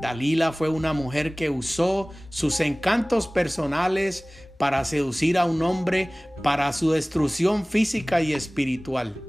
Dalila fue una mujer que usó sus encantos personales para seducir a un hombre para su destrucción física y espiritual.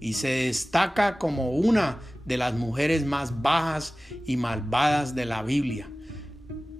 Y se destaca como una de las mujeres más bajas y malvadas de la Biblia,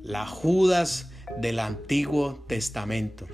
la Judas del Antiguo Testamento.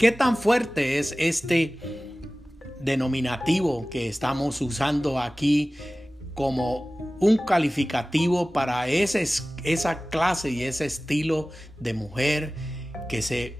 ¿Qué tan fuerte es este denominativo que estamos usando aquí como un calificativo para esa clase y ese estilo de mujer que se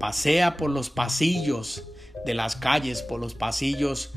pasea por los pasillos de las calles, por los pasillos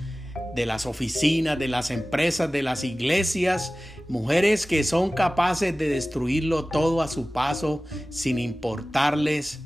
de las oficinas, de las empresas, de las iglesias, mujeres que son capaces de destruirlo todo a su paso sin importarles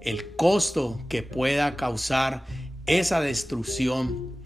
el costo que pueda causar esa destrucción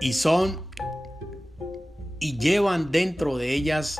y son y llevan dentro de ellas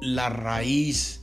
la raíz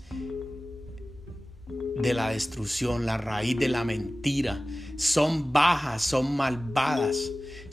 de la destrucción, la raíz de la mentira. Son bajas, son malvadas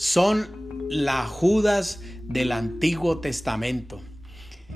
son las Judas del Antiguo Testamento.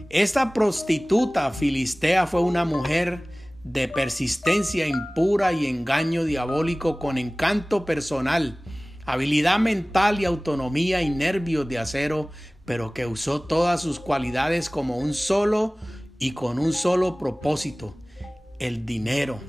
Esta prostituta filistea fue una mujer de persistencia impura y engaño diabólico con encanto personal, habilidad mental y autonomía y nervios de acero, pero que usó todas sus cualidades como un solo y con un solo propósito, el dinero,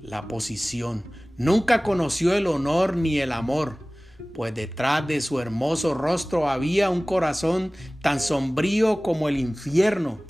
la posición. Nunca conoció el honor ni el amor, pues detrás de su hermoso rostro había un corazón tan sombrío como el infierno,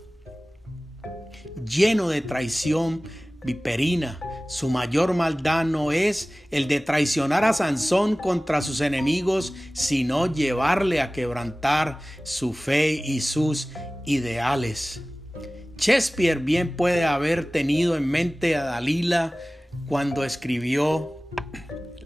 lleno de traición viperina. Su mayor maldad no es el de traicionar a Sansón contra sus enemigos, sino llevarle a quebrantar su fe y sus ideales. Shakespeare bien puede haber tenido en mente a Dalila cuando escribió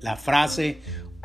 la frase,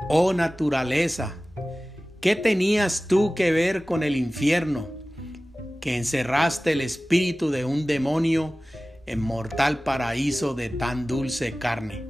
oh naturaleza, ¿qué tenías tú que ver con el infierno? Que encerraste el espíritu de un demonio en mortal paraíso de tan dulce carne.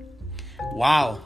¡Wow!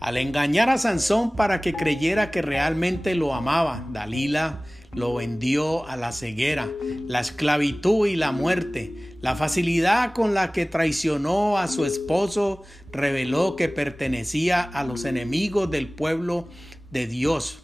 Al engañar a Sansón para que creyera que realmente lo amaba, Dalila lo vendió a la ceguera, la esclavitud y la muerte. La facilidad con la que traicionó a su esposo reveló que pertenecía a los enemigos del pueblo de Dios,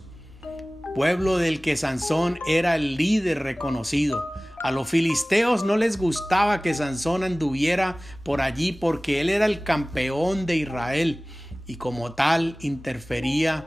pueblo del que Sansón era el líder reconocido. A los filisteos no les gustaba que Sansón anduviera por allí porque él era el campeón de Israel y como tal interfería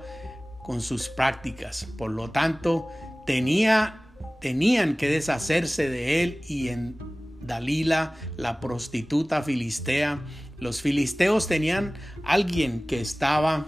con sus prácticas. Por lo tanto, tenía, tenían que deshacerse de él y en Dalila, la prostituta filistea, los filisteos tenían alguien que estaba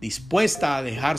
dispuesta a, dejar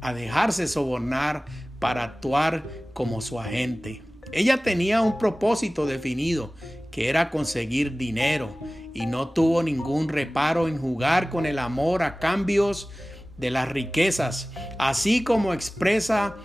a dejarse sobornar para actuar como su agente. Ella tenía un propósito definido, que era conseguir dinero, y no tuvo ningún reparo en jugar con el amor a cambios de las riquezas, así como expresa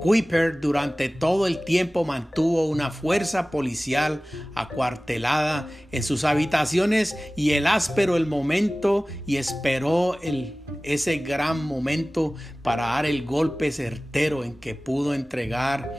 Kuiper durante todo el tiempo mantuvo una fuerza policial acuartelada en sus habitaciones y el áspero el momento y esperó el, ese gran momento para dar el golpe certero en que pudo entregar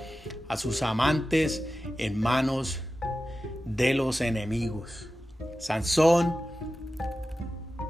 a sus amantes en manos de los enemigos. Sansón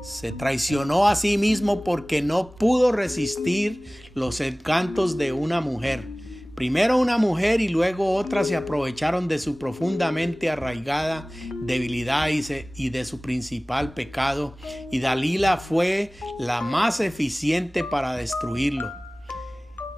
se traicionó a sí mismo porque no pudo resistir los encantos de una mujer. Primero una mujer y luego otra se aprovecharon de su profundamente arraigada debilidad y de su principal pecado, y Dalila fue la más eficiente para destruirlo.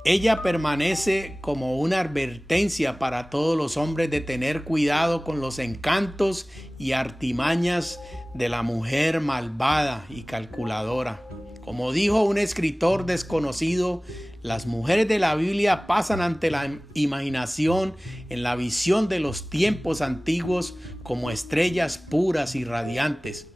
Ella permanece como una advertencia para todos los hombres de tener cuidado con los encantos y artimañas de la mujer malvada y calculadora. Como dijo un escritor desconocido, las mujeres de la Biblia pasan ante la imaginación en la visión de los tiempos antiguos como estrellas puras y radiantes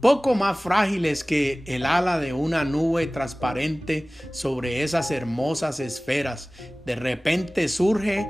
poco más frágiles que el ala de una nube transparente sobre esas hermosas esferas. De repente surge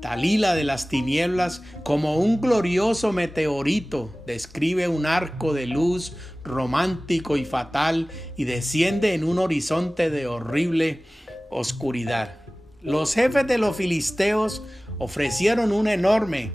Talila de las tinieblas como un glorioso meteorito, describe un arco de luz romántico y fatal y desciende en un horizonte de horrible oscuridad. Los jefes de los filisteos ofrecieron una enorme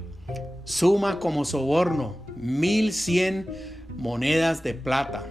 suma como soborno, mil cien monedas de plata.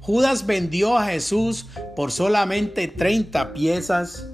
Judas vendió a Jesús por solamente 30 piezas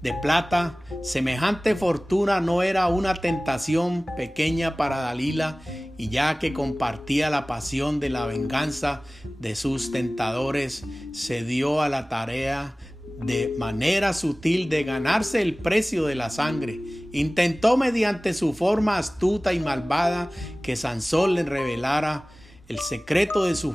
de plata. Semejante fortuna no era una tentación pequeña para Dalila, y ya que compartía la pasión de la venganza de sus tentadores, se dio a la tarea de manera sutil de ganarse el precio de la sangre. Intentó mediante su forma astuta y malvada que Sansón le revelara el secreto de su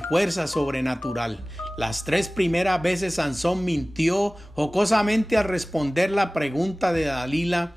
fuerza sobrenatural. Las tres primeras veces Sansón mintió jocosamente al responder la pregunta de Dalila,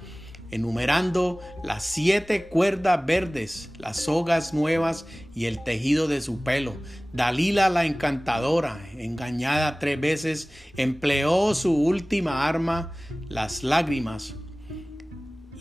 enumerando las siete cuerdas verdes, las sogas nuevas y el tejido de su pelo. Dalila la encantadora, engañada tres veces, empleó su última arma, las lágrimas.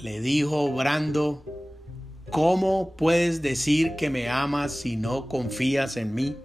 Le dijo Brando, ¿Cómo puedes decir que me amas si no confías en mí?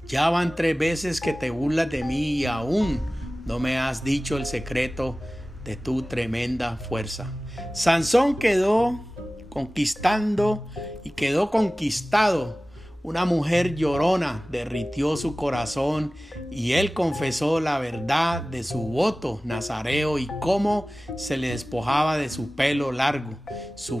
Ya van tres veces que te burlas de mí y aún no me has dicho el secreto de tu tremenda fuerza. Sansón quedó conquistando y quedó conquistado una mujer llorona derritió su corazón y él confesó la verdad de su voto nazareo y cómo se le despojaba de su pelo largo. Su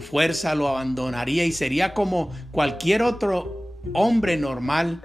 fuerza lo abandonaría y sería como cualquier otro hombre normal.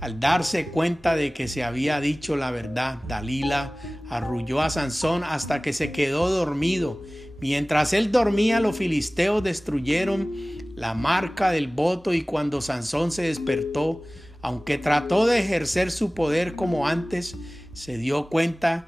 Al darse cuenta de que se había dicho la verdad, Dalila arrulló a Sansón hasta que se quedó dormido. Mientras él dormía, los filisteos destruyeron la marca del voto y cuando Sansón se despertó, aunque trató de ejercer su poder como antes, se dio cuenta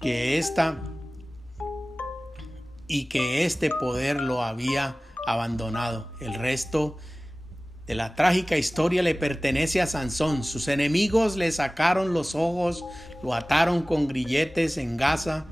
que esta y que este poder lo había abandonado. El resto de la trágica historia le pertenece a Sansón. Sus enemigos le sacaron los ojos, lo ataron con grilletes en Gaza,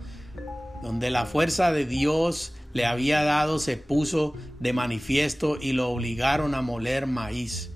donde la fuerza de Dios le había dado se puso de manifiesto y lo obligaron a moler maíz.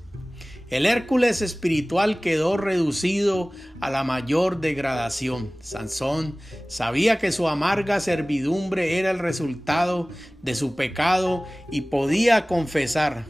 El Hércules espiritual quedó reducido a la mayor degradación. Sansón sabía que su amarga servidumbre era el resultado de su pecado y podía confesar,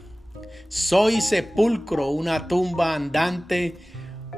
soy sepulcro, una tumba andante,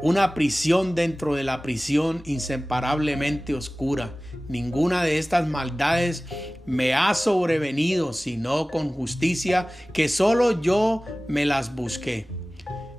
una prisión dentro de la prisión inseparablemente oscura. Ninguna de estas maldades me ha sobrevenido, sino con justicia que solo yo me las busqué.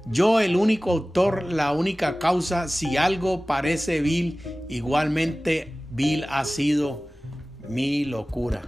Yo el único autor, la única causa, si algo parece vil, igualmente vil ha sido mi locura.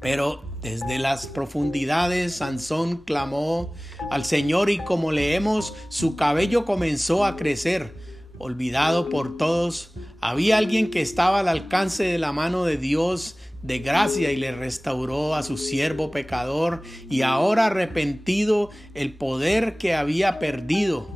Pero desde las profundidades Sansón clamó al Señor y como leemos, su cabello comenzó a crecer. Olvidado por todos, había alguien que estaba al alcance de la mano de Dios de gracia y le restauró a su siervo pecador y ahora arrepentido el poder que había perdido.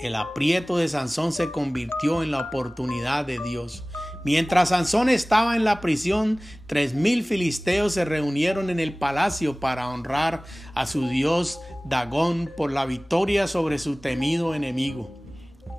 El aprieto de Sansón se convirtió en la oportunidad de Dios. Mientras Sansón estaba en la prisión, tres mil filisteos se reunieron en el palacio para honrar a su dios Dagón por la victoria sobre su temido enemigo.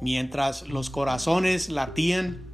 Mientras los corazones latían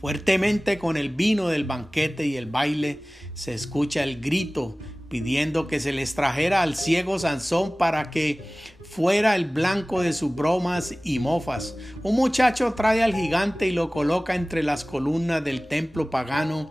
fuertemente con el vino del banquete y el baile, se escucha el grito pidiendo que se les trajera al ciego Sansón para que fuera el blanco de sus bromas y mofas. Un muchacho trae al gigante y lo coloca entre las columnas del templo pagano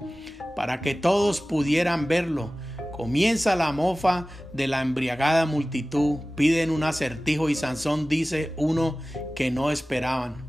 para que todos pudieran verlo. Comienza la mofa de la embriagada multitud, piden un acertijo y Sansón dice uno que no esperaban.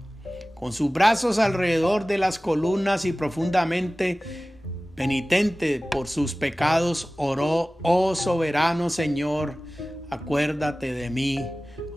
Con sus brazos alrededor de las columnas y profundamente penitente por sus pecados, oró, oh soberano Señor, acuérdate de mí.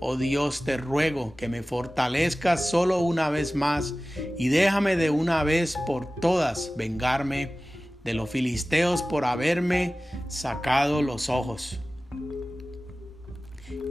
Oh Dios, te ruego que me fortalezcas solo una vez más y déjame de una vez por todas vengarme de los filisteos por haberme sacado los ojos.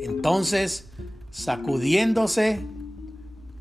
Entonces, sacudiéndose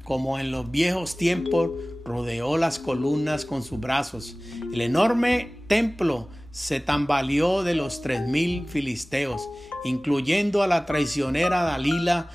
como en los viejos tiempos, rodeó las columnas con sus brazos. El enorme templo se tambaleó de los tres mil filisteos, incluyendo a la traicionera Dalila,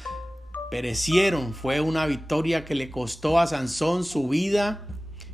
perecieron. Fue una victoria que le costó a Sansón su vida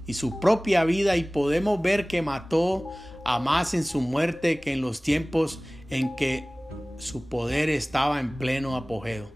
y su propia vida y podemos ver que mató a más en su muerte que en los tiempos en que su poder estaba en pleno apogeo.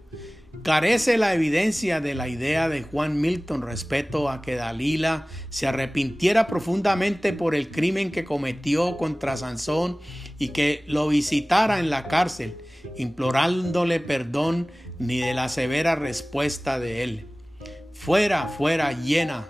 Carece la evidencia de la idea de Juan Milton respecto a que Dalila se arrepintiera profundamente por el crimen que cometió contra Sansón y que lo visitara en la cárcel, implorándole perdón ni de la severa respuesta de él. Fuera, fuera, llena.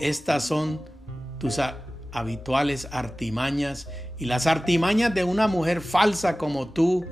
Estas son tus habituales artimañas y las artimañas de una mujer falsa como tú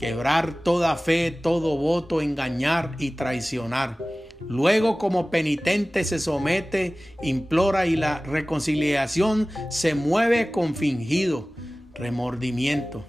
quebrar toda fe, todo voto, engañar y traicionar. Luego como penitente se somete, implora y la reconciliación se mueve con fingido remordimiento.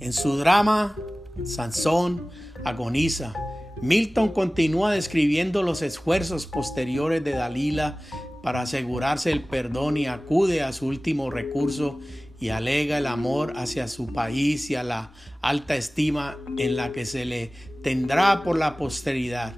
En su drama, Sansón agoniza. Milton continúa describiendo los esfuerzos posteriores de Dalila para asegurarse el perdón y acude a su último recurso y alega el amor hacia su país y a la alta estima en la que se le tendrá por la posteridad.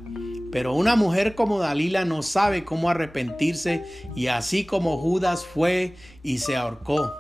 Pero una mujer como Dalila no sabe cómo arrepentirse y así como Judas fue y se ahorcó.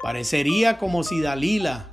Parecería como si Dalila,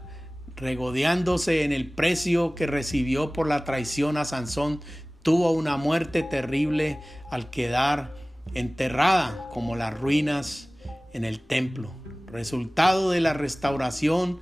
regodeándose en el precio que recibió por la traición a Sansón, tuvo una muerte terrible al quedar enterrada como las ruinas en el templo, resultado de la restauración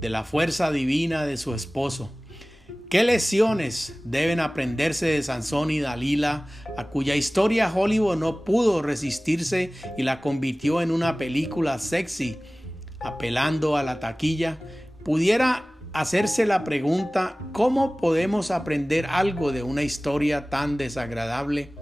de la fuerza divina de su esposo. ¿Qué lecciones deben aprenderse de Sansón y Dalila, a cuya historia Hollywood no pudo resistirse y la convirtió en una película sexy, apelando a la taquilla? Pudiera hacerse la pregunta, ¿cómo podemos aprender algo de una historia tan desagradable?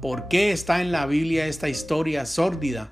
¿Por qué está en la Biblia esta historia sórdida?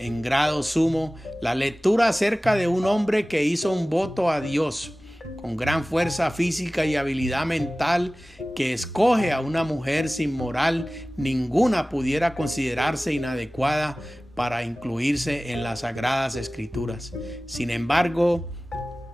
En grado sumo, la lectura acerca de un hombre que hizo un voto a Dios con gran fuerza física y habilidad mental que escoge a una mujer sin moral, ninguna pudiera considerarse inadecuada para incluirse en las sagradas escrituras. Sin embargo,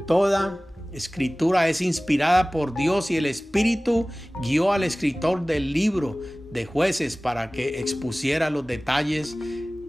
Toda escritura es inspirada por Dios y el Espíritu guió al escritor del libro de jueces para que expusiera los detalles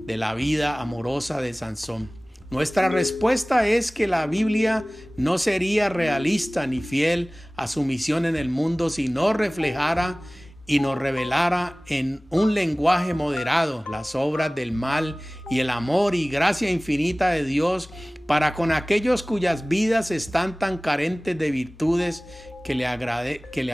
de la vida amorosa de Sansón. Nuestra respuesta es que la Biblia no sería realista ni fiel a su misión en el mundo si no reflejara y nos revelara en un lenguaje moderado las obras del mal y el amor y gracia infinita de Dios para con aquellos cuyas vidas están tan carentes de virtudes que le, agrade, que le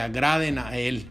agraden a Él.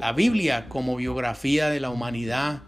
La Biblia como biografía de la humanidad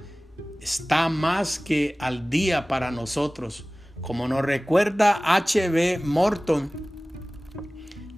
está más que al día para nosotros. Como nos recuerda H.B. Morton,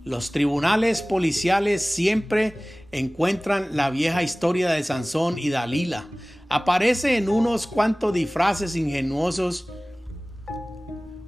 los tribunales policiales siempre encuentran la vieja historia de Sansón y Dalila. Aparece en unos cuantos disfraces ingenuosos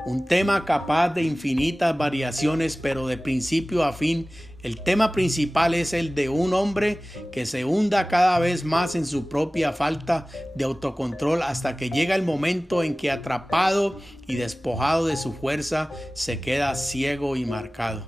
un tema capaz de infinitas variaciones, pero de principio a fin, el tema principal es el de un hombre que se hunda cada vez más en su propia falta de autocontrol hasta que llega el momento en que atrapado y despojado de su fuerza se queda ciego y marcado.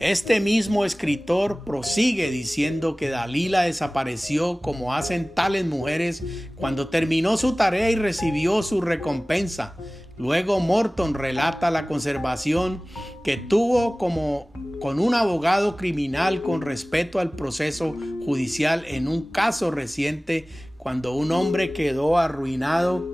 Este mismo escritor prosigue diciendo que Dalila desapareció como hacen tales mujeres cuando terminó su tarea y recibió su recompensa. Luego Morton relata la conservación que tuvo como con un abogado criminal con respecto al proceso judicial en un caso reciente cuando un hombre quedó arruinado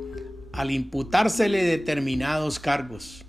al imputársele determinados cargos.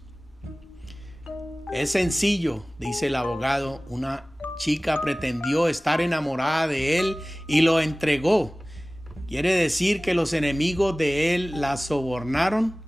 Es sencillo, dice el abogado, una chica pretendió estar enamorada de él y lo entregó. ¿Quiere decir que los enemigos de él la sobornaron?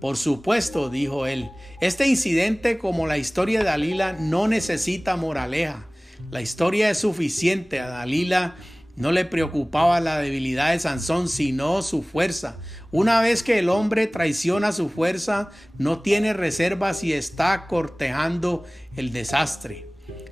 Por supuesto, dijo él, este incidente como la historia de Dalila no necesita moraleja. La historia es suficiente. A Dalila no le preocupaba la debilidad de Sansón, sino su fuerza. Una vez que el hombre traiciona su fuerza, no tiene reservas y está cortejando el desastre.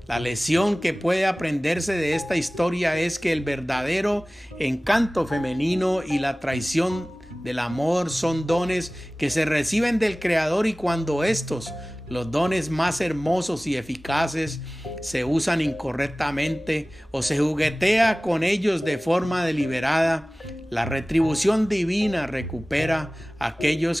La lección que puede aprenderse de esta historia es que el verdadero encanto femenino y la traición del amor son dones que se reciben del Creador y cuando estos, los dones más hermosos y eficaces, se usan incorrectamente o se juguetea con ellos de forma deliberada, la retribución divina recupera a aquellos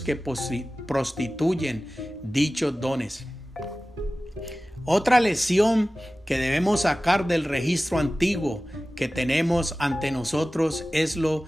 que prostituyen dichos dones. Otra lección que debemos sacar del registro antiguo que tenemos ante nosotros es lo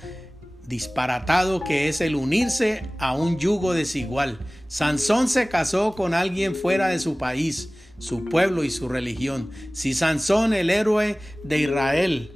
disparatado que es el unirse a un yugo desigual. Sansón se casó con alguien fuera de su país, su pueblo y su religión. Si Sansón, el héroe de Israel,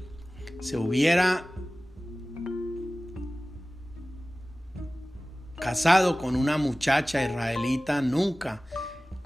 se hubiera casado con una muchacha israelita, nunca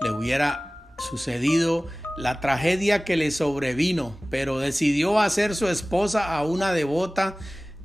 le hubiera sucedido la tragedia que le sobrevino, pero decidió hacer su esposa a una devota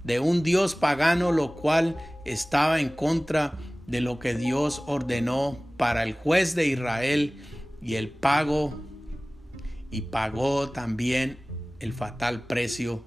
de un Dios pagano, lo cual estaba en contra de lo que Dios ordenó para el juez de Israel y el pago y pagó también el fatal precio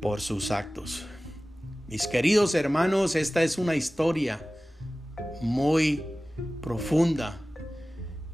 por sus actos. Mis queridos hermanos, esta es una historia muy profunda.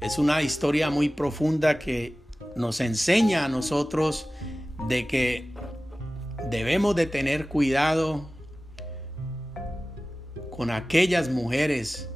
Es una historia muy profunda que nos enseña a nosotros de que debemos de tener cuidado con aquellas mujeres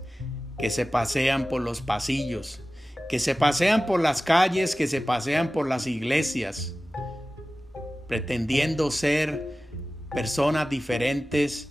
que se pasean por los pasillos, que se pasean por las calles, que se pasean por las iglesias, pretendiendo ser personas diferentes.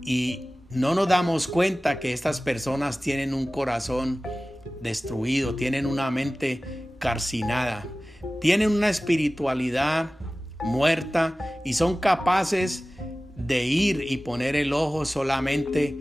Y no nos damos cuenta que estas personas tienen un corazón destruido, tienen una mente carcinada, tienen una espiritualidad muerta y son capaces de ir y poner el ojo solamente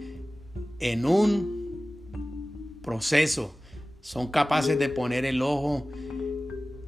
en un proceso. Son capaces de poner el ojo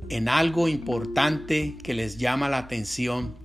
en algo importante que les llama la atención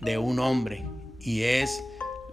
de un hombre y es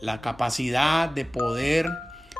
la capacidad de poder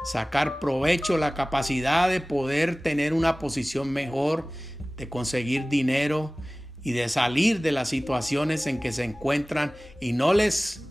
sacar provecho, la capacidad de poder tener una posición mejor, de conseguir dinero y de salir de las situaciones en que se encuentran y no les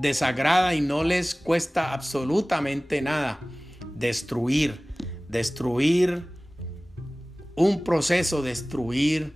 desagrada y no les cuesta absolutamente nada destruir, destruir un proceso, destruir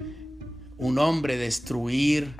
un hombre, destruir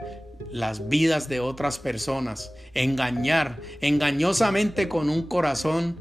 las vidas de otras personas, engañar engañosamente con un corazón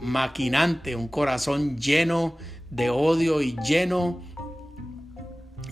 maquinante, un corazón lleno de odio y lleno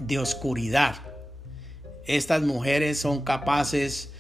de oscuridad. Estas mujeres son capaces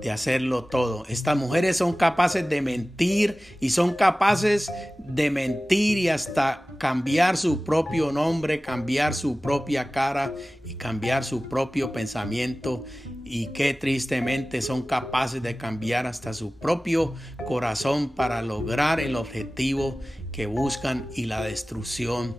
de hacerlo todo. Estas mujeres son capaces de mentir y son capaces de mentir y hasta cambiar su propio nombre, cambiar su propia cara y cambiar su propio pensamiento y que tristemente son capaces de cambiar hasta su propio corazón para lograr el objetivo que buscan y la destrucción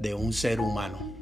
de un ser humano.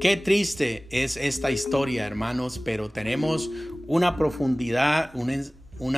Qué triste es esta historia, hermanos, pero tenemos una profundidad, un, un,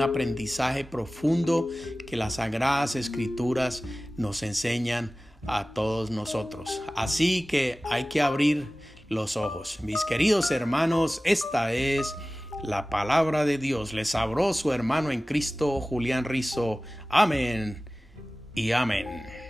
aprendizaje profundo que las sagradas escrituras nos enseñan a todos nosotros. Así que hay que abrir los ojos. Mis queridos hermanos, esta es la palabra de Dios. Les habló su hermano en Cristo, Julián Rizo. Amén y amén.